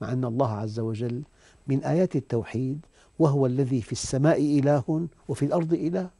مع أن الله عز وجل من آيات التوحيد وهو الذي في السماء إله وفي الأرض إله.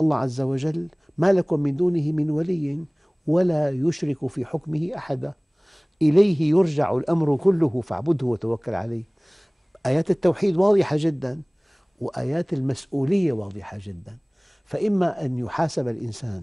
الله عز وجل ما لكم من دونه من ولي ولا يشرك في حكمه أحدا. إليه يرجع الأمر كله فاعبده وتوكل عليه. آيات التوحيد واضحة جدا وآيات المسؤولية واضحة جدا. فإما أن يحاسب الإنسان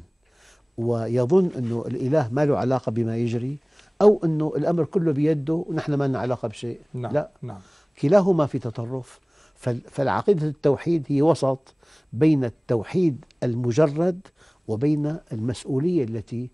ويظن أنه الإله ما له علاقة بما يجري أو أنه الأمر كله بيده ونحن ما لنا علاقة بشيء. نعم لا. نعم. كلاهما في تطرف. فال- فالعقيدة التوحيد هي وسط بين التوحيد المجرد وبين المسؤولية التي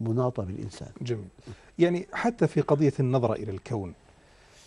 مناطة بالإنسان. جميل. يعني حتى في قضية النظرة إلى الكون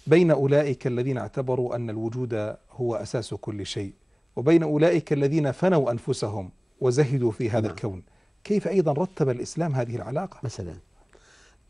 بين أولئك الذين اعتبروا أن الوجود هو أساس كل شيء وبين أولئك الذين فنوا أنفسهم وزهدوا في هذا نعم. الكون. كيف أيضا رتب الإسلام هذه العلاقة؟ مثلا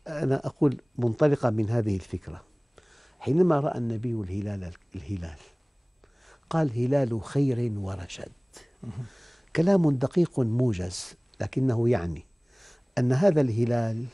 أنا أقول منطلقا من هذه الفكرة. حينما رأى النبي الهلال الهلال قال هلال خير ورشد. كلام دقيق موجز لكنه يعني أن هذا الهلال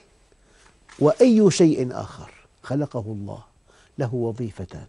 وأي شيء آخر خلقه الله له وظيفتان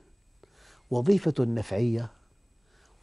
وظيفة نفعية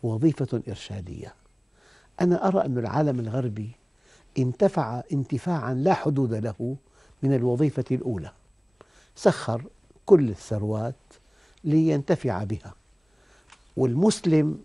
ووظيفة إرشادية. أنا أرى أن العالم الغربي انتفع انتفاعا لا حدود له من الوظيفة الأولى. سخر كل الثروات لينتفع بها. والمسلم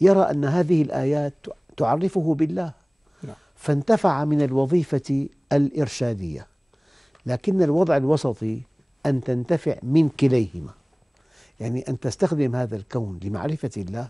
يرى أن هذه الآيات تعرفه بالله. نعم. فانتفع من الوظيفة الإرشادية. لكن الوضع الوسطي أن تنتفع من كليهما. يعني أن تستخدم هذا الكون لمعرفة الله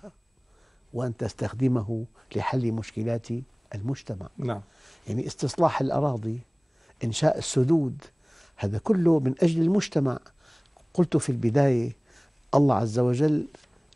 وأن تستخدمه لحل مشكلات المجتمع. نعم. يعني استصلاح الأراضي إنشاء السدود هذا كله من أجل المجتمع. قلت في البداية الله عز وجل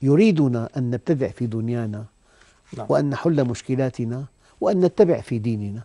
يريدنا أن نبتدع في دنيانا نعم. وأن نحل مشكلاتنا وأن نتبع في ديننا.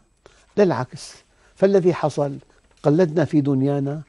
لا العكس. فالذي حصل؟ قلدنا في دنيانا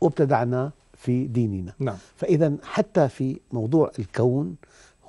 وابتدعنا في ديننا. نعم. فإذا حتى في موضوع الكون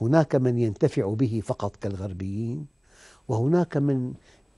هناك من ينتفع به فقط كالغربيين وهناك من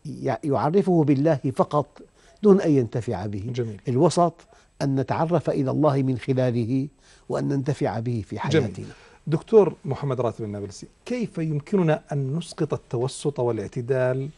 يع- يعرفه بالله فقط دون أن ينتفع به. جميل. الوسط أن نتعرف إلى الله من خلاله وأن ننتفع به في جميل. حياتنا دكتور محمد راتب النابلسي كيف يمكننا أن نسقط التوسط والاعتدال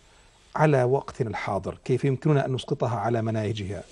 على وقتنا الحاضر؟ كيف يمكننا أن نسقطها على مناهجها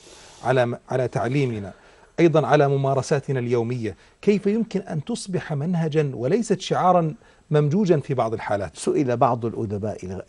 على على تعليمنا؟ أيضا على ممارساتنا اليومية. كيف يمكن أن تصبح منهجا وليست شعارا ممجوجا في بعض الحالات؟ سئل بعض الأدباء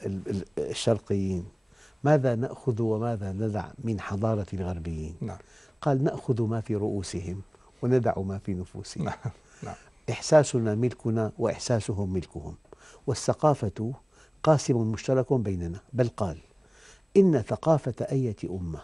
الشرقيين ماذا نأخذ وماذا ندع من حضارة الغربيين؟ نعم. قال نأخذ ما في رؤوسهم وندع ما في نفوسهم. نعم نعم. إحساسنا ملكنا وإحساسهم ملكهم والثقافة قاسم مشترك بيننا. بل قال إن ثقافة أية أمة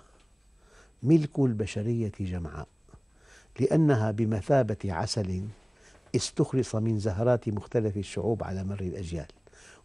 ملك البشرية جمعاء. لأنها بمثابة عسل استخلص من زهرات مختلف الشعوب على مر الأجيال.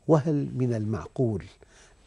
وهل من المعقول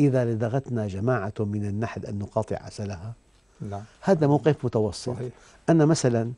إذا لدغتنا جماعة من النحل أن نقاطع عسلها؟ نعم هذا موقف متوسط. صحيح. أنا مثلا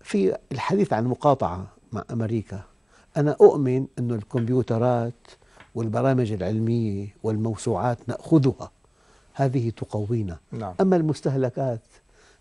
في الحديث عن مقاطعة مع أمريكا أنا أؤمن أن الكمبيوترات والبرامج العلمية والموسوعات نأخذها. هذه تقوينا. نعم. أما المستهلكات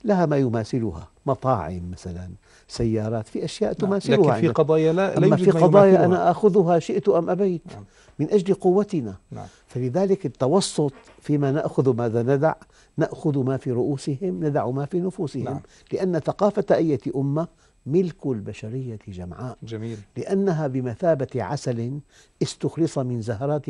لها ما يماثلها مطاعم مثلا سيارات في أشياء نعم. تماثلها لكن في. قضايا لا, لا أما في قضايا. أنا آخذها شئت أم أبيت نعم. من أجل قوتنا نعم فلذلك التوسط فيما نأخذ ماذا ندع نأخذ ما في رؤوسهم ندع ما في نفوسهم نعم. لأن ثقافة أية أمة ملك البشرية جمعاء جميل لأنها بمثابة عسل استخلص من زهرات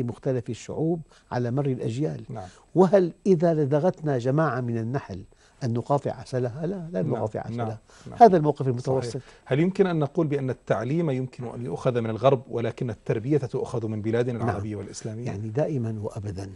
مختلف الشعوب على مر الأجيال نعم وهل إذا لدغتنا جماعة من النحل أن نقاطع عسلها لا لا نعم. نقاطع عسلها نعم. نعم. هذا الموقف المتوسط صحيح. هل يمكن أن نقول بأن التعليم يمكن أن يؤخذ من الغرب ولكن التربية تؤخذ من بلادنا نعم. العربية والإسلامية يعني دائما وأبدا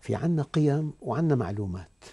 في عنا قيم وعنا معلومات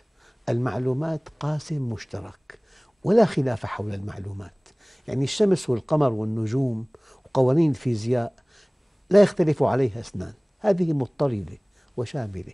المعلومات قاسم مشترك ولا خلاف حول المعلومات يعني الشمس والقمر والنجوم وقوانين الفيزياء لا يختلف عليها اثنان هذه مضطردة وشاملة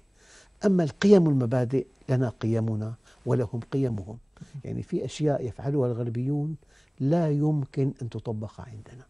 أما القيم والمبادئ لنا قيمنا ولهم قيمهم. يعني في أشياء يفعلها الغربيون لا يمكن أن تطبق عندنا.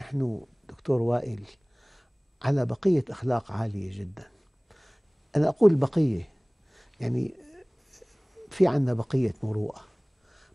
نحن دكتور وائل على بقية أخلاق عالية جدا. أنا أقول بقية يعني في عنا بقية مروءة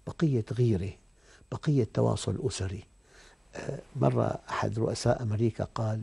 بقية غيرة بقية تواصل أسري. مرة أحد رؤساء أمريكا قال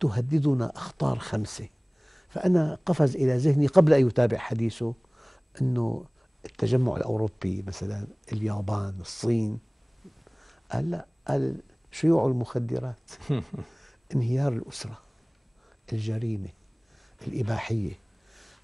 تهددنا أخطار خمسة. فأنا قفز إلى ذهني قبل أن يتابع حديثه أنه التجمع الأوروبي مثلا اليابان الصين. قال لا قال شيوع المخدرات انهيار الأسرة الجريمة الإباحية.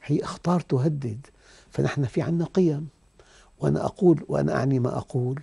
هي أخطار تهدد فنحن في عنا قيم. وأنا أقول وأنا أعني ما أقول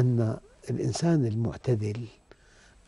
أن الإنسان المعتدل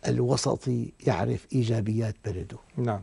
الوسطي يعرف إيجابيات بلده. نعم.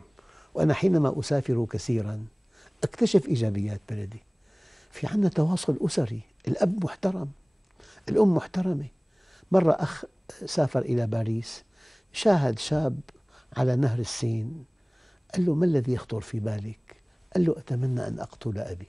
وأنا حينما أسافر كثيرا أكتشف إيجابيات بلدي. في عنا تواصل أسري. الأب محترم الأم محترمة. مرة أخ سافر إلى باريس شاهد شاب على نهر السين. قال له ما الذي يخطر في بالك؟ قال له أتمنى أن أقتل أبي.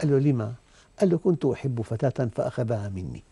قال له لما؟ قال له كنت أحب فتاة فأخذها مني.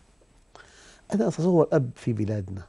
أنا أتصور أب في بلادنا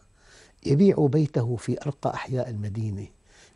يبيع بيته في أرقى أحياء المدينة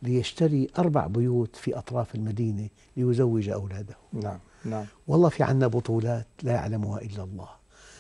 ليشتري أربع بيوت في أطراف المدينة ليزوج أولاده. نعم. نعم. والله في عنا بطولات لا يعلمها إلا الله.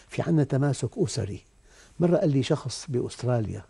في عنا تماسك أسري. مرة قال لي شخص بأستراليا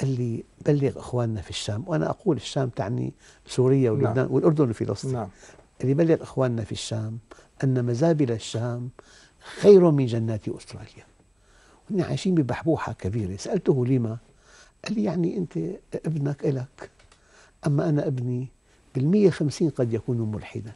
قال لي بلغ إخواننا في الشام وأنا أقول الشام تعني سوريا ولبنان نعم. والأردن وفلسطين نعم. قال لي بلغ إخواننا في الشام أن مزابل الشام خير من جنات أستراليا. ونحن عايشين ببحبوحة كبيرة. سألته لما قال لي يعني أنت ابنك إلك. أما أنا ابني بالمية خمسين قد يكون ملحدا.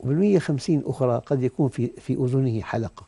وبالمية خمسين أخرى قد يكون في, في أذنه حلقة.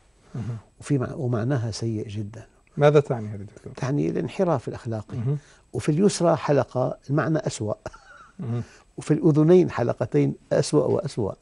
وفي مع ومعناها سيء جدا ماذا تعني هذه دكتور؟ تعني الانحراف الأخلاقي. وفي اليسرى حلقة المعنى أسوأ. وفي الأذنين حلقتين أسوأ وأسوأ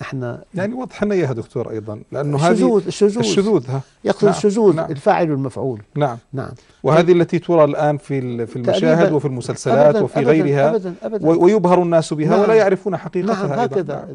نحن يعني وضح لنا اياها دكتور أيضا لأنه هذه الشذوذ الشذوذ الشذوذ ها يقصد نعم، الشذوذ نعم. الفاعل والمفعول نعم نعم وهذه التي ترى الآن في في المشاهد وفي المسلسلات أبداً وفي أبداً غيرها أبدا أبدا ويبهر الناس بها نعم. ولا يعرفون حقيقتها نعم. هكذا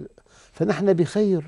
فنحن بخير.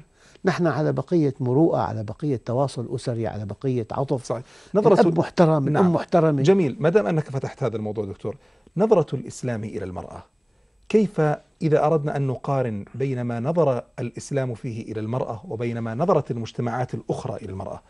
نحن على بقية مروءة على بقية تواصل أسري على بقية عطف. صحيح. نظرة محترم الأم نعم. محترمة. جميل. ما دام أنك فتحت هذا الموضوع دكتور نظرة الإسلام إلى المرأة كيف إذا أردنا أن نقارن بين ما نظر الإسلام فيه إلى المرأة وبين ما نظرت المجتمعات الأخرى إلى المرأة؟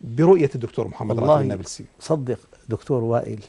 برؤية الدكتور محمد راتب النابلسي. صدق دكتور وائل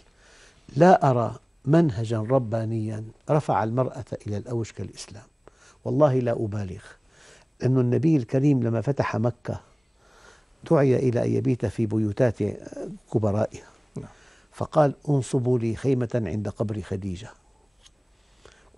لا أرى منهجا ربانيا رفع المرأة إلى الأوج كالإسلام. والله لا أبالغ. لأن النبي الكريم لما فتح مكة دعي إلى أن يبيت في بيوتات كبرائها نعم. فقال أنصبوا لي خيمة عند قبر خديجة.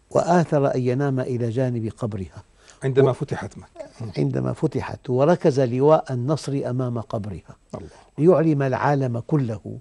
وآثر أن ينام إلى جانب قبرها. عندما فتحت مكة. عندما فتحت وركز لواء النصر أمام قبرها. الله. ليعلم العالم كله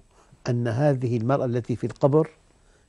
أن هذه المرأة التي في القبر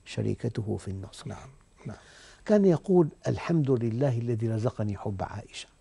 شريكته في النصر. نعم. نعم. كان يقول الحمد لله الذي رزقني حب عائشة.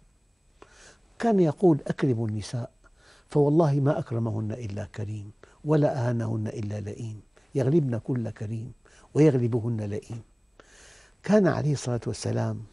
كان يقول أكرموا النساء فوالله ما أكرمهن إلا كريم ولا أهانهن إلا لئيم يغلبن كل كريم ويغلبهن لئيم. كان عليه الصلاة والسلام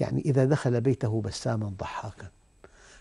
يعني إذا دخل بيته بساما ضحاكا.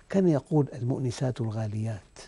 كان يقول المؤنسات الغاليات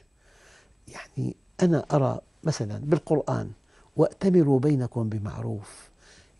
يعني أنا أرى مثلا بالقرآن وأتمروا بينكم بمعروف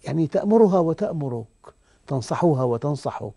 يعني تأمرها وتأمرك تنصحها وتنصحك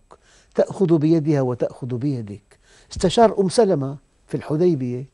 تأخذ بيدها وتأخذ بيدك. استشار أم سلمة في الحديبية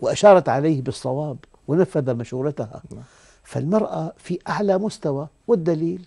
وأشارت عليه بالصواب ونفذ مشورتها. نعم. فالمرأة في أعلى مستوى والدليل؟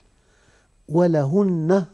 ولهن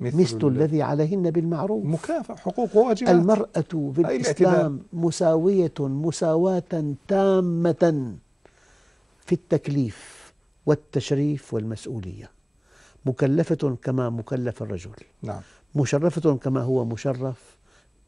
مثل ال- الذي عليهن بالمعروف. مكافأة حقوق وواجبات. المرأة في أي الإسلام مساوية مساواة تامة في التكليف والتشريف والمسؤولية. مكلفة كما مكلف الرجل. نعم. مشرفة كما هو مشرف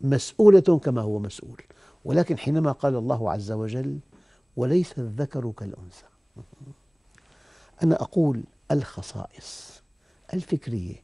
مسؤولة كما هو مسؤول. ولكن حينما قال الله عز وجل وليس الذكر كالأنثى. أنا أقول الخصائص الفكرية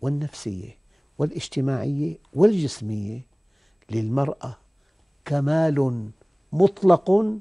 والنفسية والاجتماعية والجسمية للمرأة كمال مطلق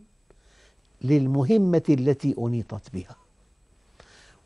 للمهمة التي أنيطت بها.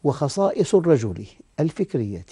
وخصائص الرجل الفكرية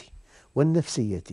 والنفسية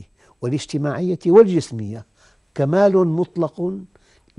والاجتماعية والجسمية. كمال مطلق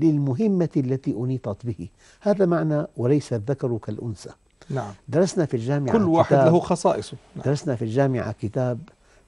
للمهمة التي أنيطت به. هذا معنى وليس الذكر كالأنثى. نعم. درسنا في الجامعة كل واحد كتاب- له خصائصه. نعم. درسنا في الجامعة كتاب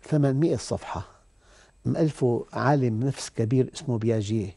800 صفحة. مؤلفه عالم نفس كبير اسمه بياجيه.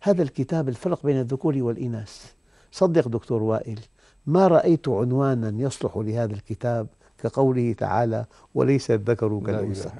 هذا الكتاب الفرق بين الذكور والإناث. صدق دكتور وائل ما رأيت عنوانا يصلح لهذا الكتاب كقوله تعالى وليس الذكر كالأنثى.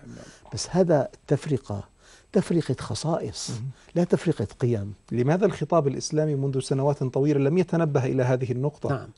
بس هذا تفرقة تفرقة خصائص لا تفرقة قيم. لماذا الخطاب الإسلامي منذ سنوات طويلة لم يتنبه إلى هذه النقطة؟ نعم.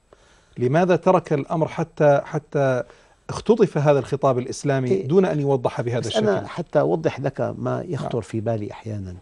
لماذا ترك الأمر حتى حتى اختطف هذا الخطاب الإسلامي إيه. دون أن يوضح بهذا الشكل أنا حتى أوضح لك ما نعم. يخطر في بالي أحيانا.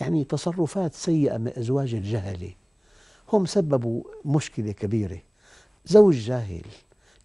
يعني تصرفات سيئة من أزواج الجهلة هم سببوا مشكلة كبيرة. زوج جاهل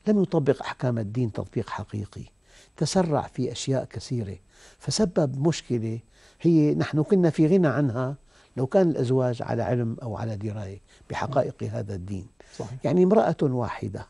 لم يطبق أحكام الدين تطبيق حقيقي. تسرع في أشياء كثيرة. فسبب مشكلة هي نحن كنا في غنى عنها لو كان الأزواج على علم أو على دراية بحقائق هذا الدين. صحيح. يعني امرأة واحدة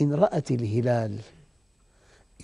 إن رأت الهلال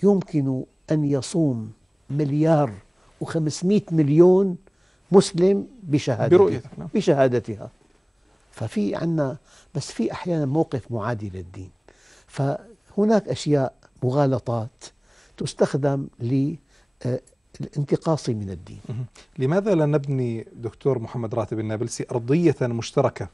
يمكن أن يصوم مليار وخمسمائة مليون مسلم بشهادتها. نعم. بشهادتها. ففي عنا بس في أحيانا موقف معادي للدين. فهناك أشياء مغالطات تستخدم للانتقاص من الدين. لماذا لا نبني دكتور محمد راتب النابلسي أرضية مشتركة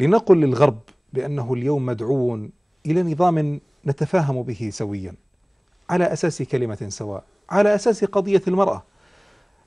لنقل للغرب بأنه اليوم مدعو إلى نظام نتفاهم به سويا على أساس كلمة سواء على أساس قضية المرأة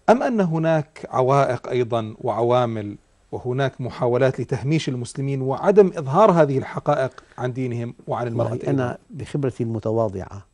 أم أن هناك عوائق أيضا وعوامل وهناك محاولات لتهميش المسلمين وعدم إظهار هذه الحقائق عن دينهم وعن المرأة؟ أنا بخبرتي المتواضعة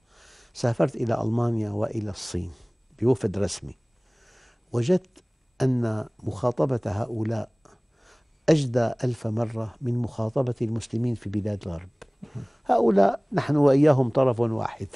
سافرت إلى ألمانيا وإلى الصين بوفد رسمي. وجدت أن مخاطبة هؤلاء أجدى ألف مرة من مخاطبة المسلمين في بلاد الغرب. هؤلاء نحن وإياهم طرف واحد.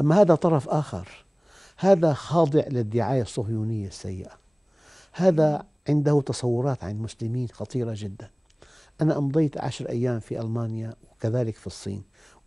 أما هذا طرف آخر هذا خاضع للدعاية الصهيونية السيئة. هذا عنده تصورات عن المسلمين خطيرة جدا. أنا أمضيت عشر أيام في ألمانيا وكذلك في الصين.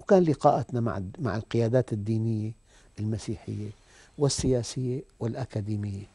وكان لقاءاتنا مع مع القيادات الدينية المسيحية والسياسية والأكاديمية.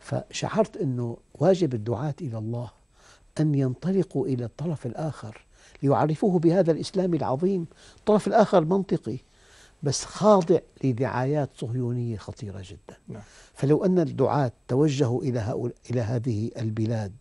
فشعرت أنه واجب الدعاة إلى الله أن ينطلقوا إلى الطرف الآخر ليعرفوه بهذا الإسلام العظيم. الطرف الآخر منطقي بس خاضع لدعايات صهيونية خطيرة جدا. نعم. فلو أن الدعاة توجهوا إلى, هؤلاء إلى هذه البلاد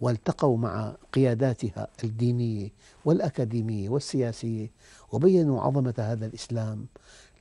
والتقوا مع قياداتها الدينية والأكاديمية والسياسية وبينوا عظمة هذا الإسلام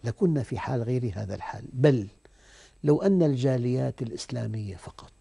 لكنا في حال غير هذا الحال. بل لو أن الجاليات الإسلامية فقط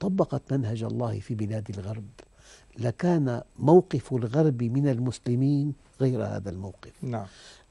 طبقت منهج الله في بلاد الغرب لكان موقف الغرب من المسلمين غير هذا الموقف. نعم.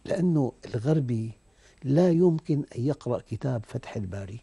لأنه الغربي لا يمكن أن يقرأ كتاب فتح الباري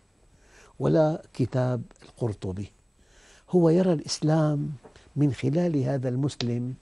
ولا كتاب القرطبي. هو يرى الإسلام من خلال هذا المسلم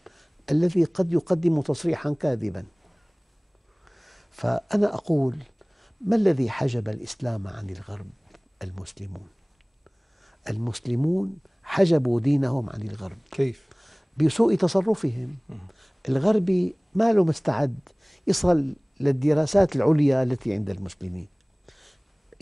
الذي قد يقدم تصريحا كاذبا. فأنا أقول ما الذي حجب الإسلام عن الغرب المسلمون؟ المسلمون حجبوا دينهم عن الغرب. كيف؟ بسوء تصرفهم. الغربي ما له مستعد يصل للدراسات العليا التي عند المسلمين.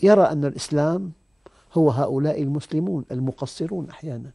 يرى أن الإسلام هو هؤلاء المسلمون المقصرون أحيانا.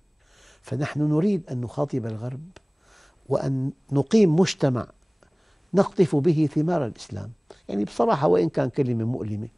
فنحن نريد أن نخاطب الغرب وأن نقيم مجتمع نقطف به ثمار الإسلام. يعني بصراحة وإن كان كلمة مؤلمة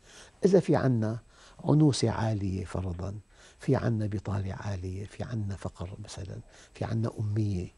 إذا في عنا عنوسة عالية فرضا في عنا بطالة عالية في عنا فقر مثلا في عنا أمية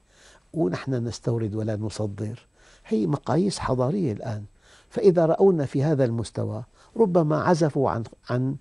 ونحن نستورد ولا نصدر هي مقاييس حضارية الآن. فإذا رأونا في هذا المستوى ربما عزفوا عن عن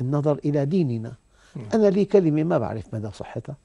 النظر إلى ديننا. أنا لي كلمة ما بعرف مدى صحتها.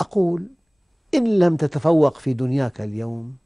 أقول إن لم تتفوق في دنياك اليوم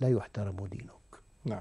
لا يحترم دينك. نعم.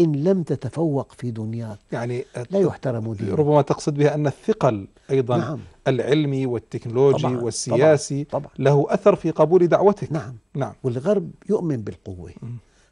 إن لم تتفوق في دنياك يعني لا يحترم دينك. ربما تقصد بها أن الثقل أيضا نعم. العلمي والتكنولوجي طبعاً والسياسي طبعا. له أثر في قبول دعوتك. نعم. نعم. والغرب يؤمن بالقوة.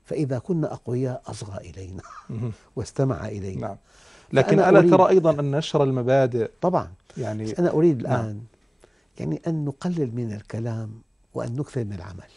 فإذا كنا أقوياء أصغى إلينا. واستمع إلينا. نعم. لكن ألا ترى أيضا أن نشر المبادئ؟ طبعا. يعني أنا أريد نعم. الآن يعني أن نقلل من الكلام وأن نكثر من العمل.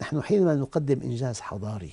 نحن حينما نقدم إنجاز حضاري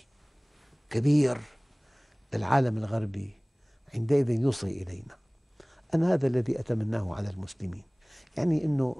كبير للعالم الغربي عندئذ يوصي إلينا. أنا هذا الذي أتمناه على المسلمين. يعني أنه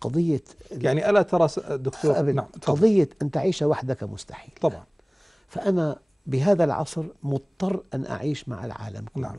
قضية يعني ألا ترى دكتور؟ نعم. قضية أن تعيش وحدك مستحيل. طبعا. فأنا بهذا العصر مضطر أن أعيش مع العالم كله. نعم.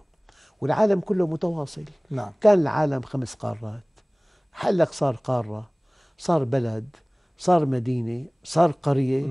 والعالم كله متواصل. نعم. كان العالم خمس قارات هلأ صار قارة صار بلد صار مدينة صار قرية.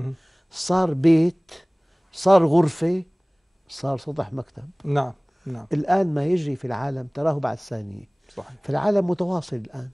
صار بيت صار غرفة صار سطح مكتب. نعم نعم. الآن ما يجري في العالم تراه بعد ثانية صحيح. فالعالم متواصل الآن.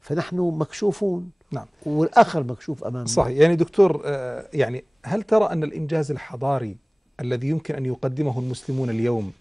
فنحن مكشوفون. نعم. والآخر مكشوف أمامنا. صحيح. يعني دكتور آه، يعني هل ترى أن الإنجاز الحضاري الذي يمكن أن يقدمه المسلمون اليوم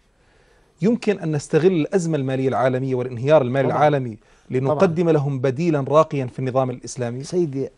يمكن أن نستغل الأزمة المالية العالمية والانهيار المالي طبعاً. العالمي لنقدم لهم بديلا راقيا في النظام الإسلامي؟ سيدي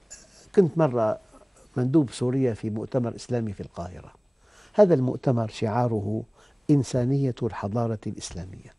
كنت مرة مندوب سوريا في مؤتمر إسلامي في القاهرة. هذا المؤتمر شعاره إنسانية الحضارة الإسلامية.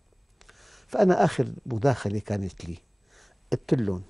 فأنا آخر مداخلة كانت لي. قلت لهم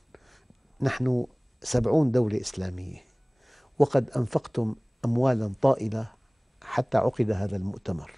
نحن سبعون دولة إسلامية وقد أنفقتم أموالا طائلة حتى عقد هذا المؤتمر.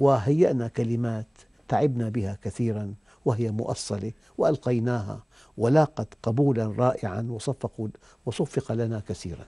وهيأنا كلمات تعبنا بها كثيرا وهي مؤصلة وألقيناها ولاقت قبولا رائعا وصفقوا وصفق لنا كثيرا.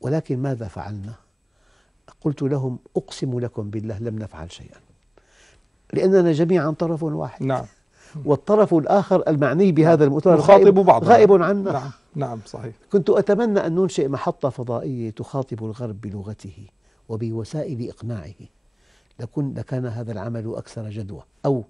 ولكن ماذا فعلنا؟ قلت لهم أقسم لكم بالله لم نفعل شيئا. لأننا جميعا طرف واحد. نعم. والطرف الآخر المعني بهذا المؤتمر نخاطب غائب, بعضنا. غائب عنا. نعم. نعم صحيح. كنت أتمنى أن ننشئ محطة فضائية تخاطب الغرب بلغته وبوسائل إقناعه. لكن لكان هذا العمل أكثر جدوى. أو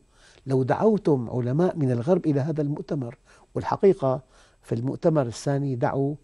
لو دعوتم علماء من الغرب إلى هذا المؤتمر والحقيقة في المؤتمر الثاني دعوا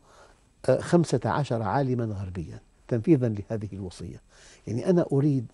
آه، خمسة عشر عالما غربيا تنفيذا لهذه الوصية. يعني أنا أريد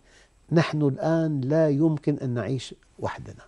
نحن الآن لا يمكن أن نعيش وحدنا.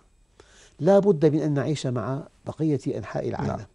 لا بد من أن نعيش مع بقية أنحاء العالم. نعم.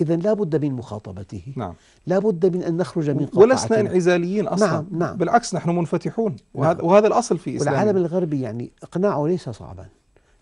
إذا لا بد من مخاطبته. نعم. لا بد من أن نخرج من ولسنا قوقعة انعزاليين أصلا. نعم، نعم. بالعكس نحن منفتحون. وهذا, وهذا الأصل في إسلامنا. والعالم الغربي يعني إقناعه ليس صعبا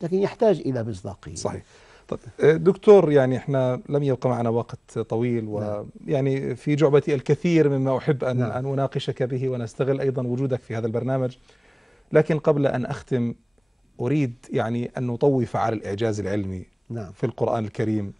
لكن يحتاج إلى مصداقية. صحيح. طيب دكتور يعني إحنا لم يبقى معنا وقت طويل نعم. ويعني في جعبتي الكثير مما أحب أن نعم. أن أناقشك به ونستغل أيضا وجودك في هذا البرنامج لكن قبل أن أختم أريد يعني أن نطوف على الإعجاز العلمي نعم في القرآن الكريم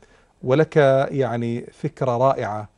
ولك يعني فكرة رائعة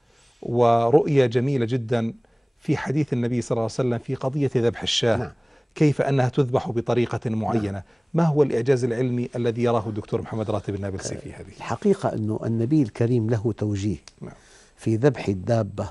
ورؤية جميلة جدا في حديث النبي صلى الله عليه وسلم في قضية ذبح الشاة نعم. كيف أنها تذبح بطريقة معينة ما هو الإعجاز العلمي الذي يراه الدكتور محمد راتب النابلسي في هذه؟ الحقيقة أنه النبي الكريم له توجيه نعم. في ذبح الدابة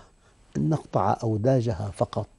أن نقطع أوداجها فقط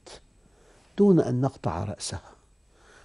دون أن نقطع رأسها.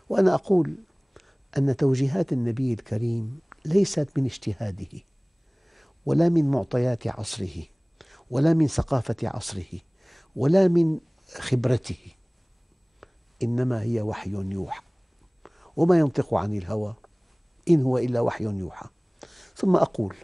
وأنا أقول أن توجيهات النبي الكريم ليست من اجتهاده ولا من معطيات عصره ولا من ثقافة عصره ولا من خبرته إنما هي وحي يوحى. وما ينطق عن الهوى إن هو إلا وحي يوحى. ثم أقول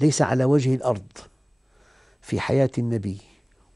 ليس على وجه الأرض في حياة النبي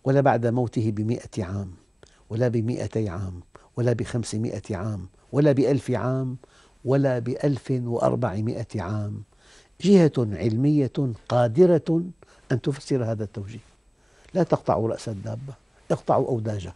ولا بعد موته بمئة عام ولا بمئتي عام ولا بخمسمائة عام ولا بألف عام ولا بألف وأربعمائة عام. جهة علمية قادرة أن تفسر هذا التوجيه. لا تقطع رأس الدابة اقطع أوداجها.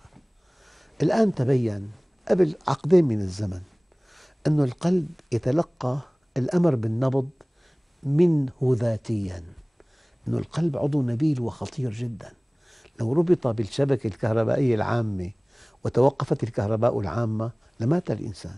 الآن تبين قبل عقدين من الزمن أن القلب يتلقى الأمر بالنبض منه ذاتيا. أن القلب عضو نبيل وخطير جدا. لو ربط بالشبكة الكهربائية العامة وتوقفت الكهرباء العامة لمات الإنسان.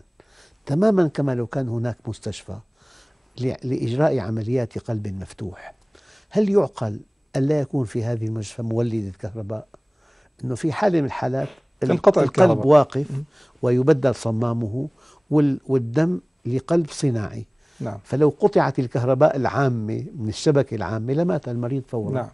تماما كما لو كان هناك مستشفى لإجراء عمليات قلب مفتوح. هل يعقل أن لا يكون في هذه المستشفى مولدة كهرباء؟ أنه في حالة من الحالات تنقطع القلب الكهرباء. واقف ويبدل صمامه والدم لقلب صناعي. نعم. فلو قطعت الكهرباء العامة من الشبكة العامة لمات المريض فورا. نعم.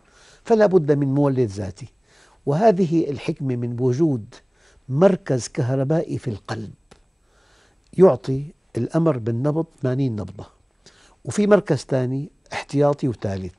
فلا بد من مولد ذاتي. وهذه الحكمة من وجود مركز كهربائي في القلب. يعطي الأمر بالنبض 80 نبضة. وفي مركز ثاني احتياطي وثالث.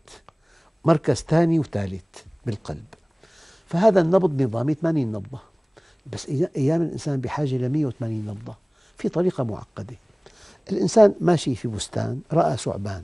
مركز ثاني وثالث بالقلب. فهذا النبض نظامي 80 نبضة. بس أيام الإنسان بحاجة ل 180 نبضة في طريقة معقدة. الإنسان ماشي في بستان رأى ثعبان.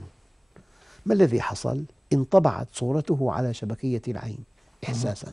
ما الذي حصل؟ انطبعت صورته على شبكية العين إحساسا.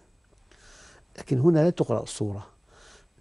لكن هنا لا تقرأ الصورة.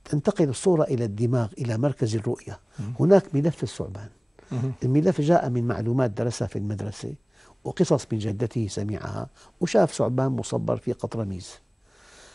تنتقل الصورة إلى الدماغ إلى مركز الرؤية. هناك ملف الثعبان. الملف جاء من معلومات درسها في المدرسة وقصص من جدته سمعها وشاف ثعبان مصبر في قطرميز.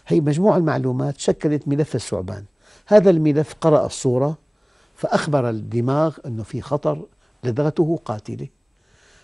هي مجموع المعلومات شكلت ملف الثعبان. هذا الملف قرأ الصورة فأخبر الدماغ أنه في خطر لدغته قاتلة.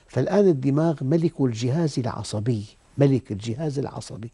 فالآن الدماغ ملك الجهاز العصبي ملك الجهاز العصبي.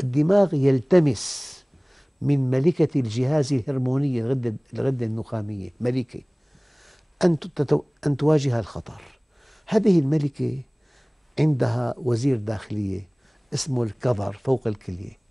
الدماغ يلتمس من ملكة الجهاز الهرموني الغدة, الغدة النخامية ملكة. أن أن تواجه الخطر. هذه الملكة عندها وزير داخلية اسمه الكظر فوق الكلية.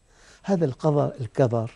هذا القذر الكظر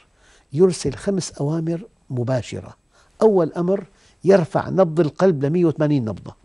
يرسل خمس أوامر مباشرة. أول أمر يرفع نبض القلب ل 180 نبضة.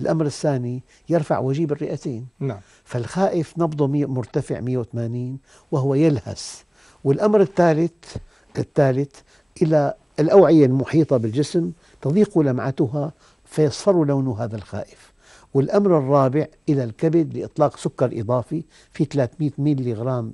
الأمر الثاني يرفع وجيب الرئتين. نعم. فالخائف نبضه مرتفع 180 وهو يلهث والأمر الثالث الثالث إلى الأوعية المحيطة بالجسم تضيق لمعتها فيصفر لون هذا الخائف. والأمر الرابع إلى الكبد لإطلاق سكر إضافي في 300 ميلي غرام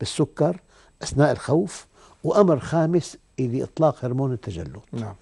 بالسكر. أثناء الخوف وأمر خامس لإطلاق هرمون التجلط نعم.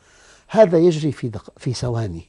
هذا يجري في, دق... في ثواني.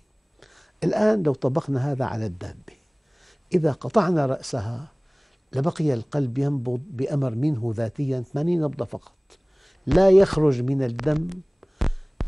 الآن لو طبقنا هذا على الدابة إذا قطعنا رأسها لبقي القلب ينبض بأمر منه ذاتيا 80 نبضة فقط. لا يخرج من الدم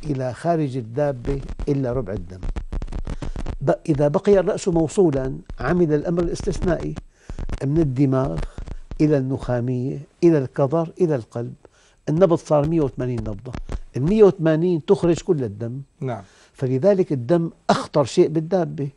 إلى خارج الدابة إلا ربع الدم. إذا بقي الرأس موصولا عمل الأمر الاستثنائي من الدماغ إلى النخامية إلى الكظر إلى القلب. النبض صار 180 نبضة. ال 180 تخرج كل الدم. نعم. فلذلك الدم أخطر شيء بالدابة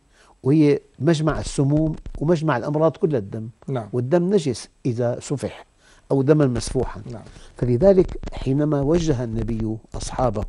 وهي مجمع السموم ومجمع الأمراض كل الدم. نعم. والدم نجس إذا سفح أو دما مسفوحا. نعم. فلذلك حينما وجه النبي أصحابه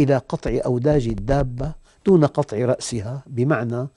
إلى قطع أوداج الدابة دون قطع رأسها بمعنى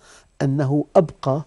أنه أبقى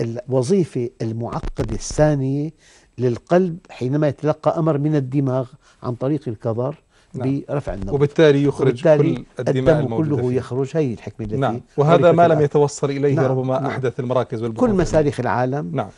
الوظيفة المعقدة الثانية للقلب حينما يتلقى أمر من الدماغ عن طريق الكظر نعم. برفع النبض وبالتالي يخرج وبالتالي كل الدماء الدم الموجودة كله فيه. يخرج هي الحكمة التي نعم وهذا ما لم. يتوصل إليه نعم. ربما نعم. أحدث المراكز والبحوث كل مسالخ العالم نعم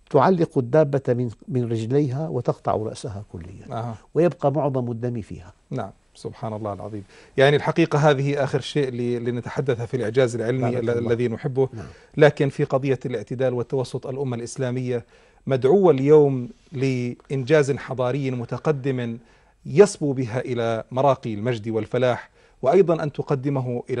تعلق الدابة من من رجليها وتقطع رأسها كليا آه. ويبقى معظم الدم فيها نعم سبحان الله العظيم يعني الحقيقة هذه آخر شيء لنتحدث في الإعجاز العلمي. الذي نحبه نعم. لكن في قضية الاعتدال والتوسط الأمة الإسلامية مدعوة اليوم لإنجاز حضاري متقدم يصبو بها إلى مراقي المجد والفلاح وأيضا أن تقدمه إلى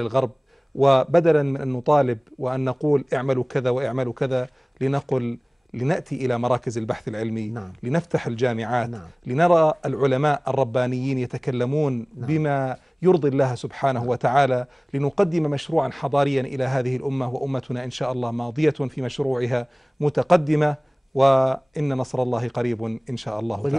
الغرب وبدلا من أن نطالب وأن نقول اعملوا كذا واعملوا كذا لنقل لنأتي إلى مراكز البحث العلمي نعم. لنفتح الجامعات نعم. لنرى العلماء الربانيين يتكلمون نعم. بما يرضي الله سبحانه وتعالى لنقدم مشروعا حضاريا إلى هذه الأمة وأمتنا إن شاء الله ماضية في مشروعها متقدمة وإن نصر الله قريب إن شاء الله تعالى.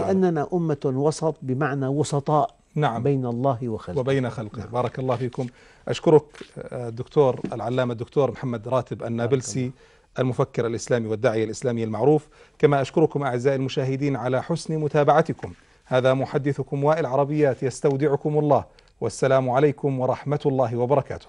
ولأننا أمة وسط بمعنى وسطاء نعم. بين الله وخلقه. وبين خلقه. بارك الله فيكم. أشكرك آه، الدكتور العلامة الدكتور محمد راتب النابلسي المفكر الإسلامي والداعية الإسلامي المعروف. كما أشكركم أعزائي المشاهدين على حسن متابعتكم. هذا محدثكم وائل عربيات يستودعكم الله. والسلام عليكم ورحمة الله وبركاته.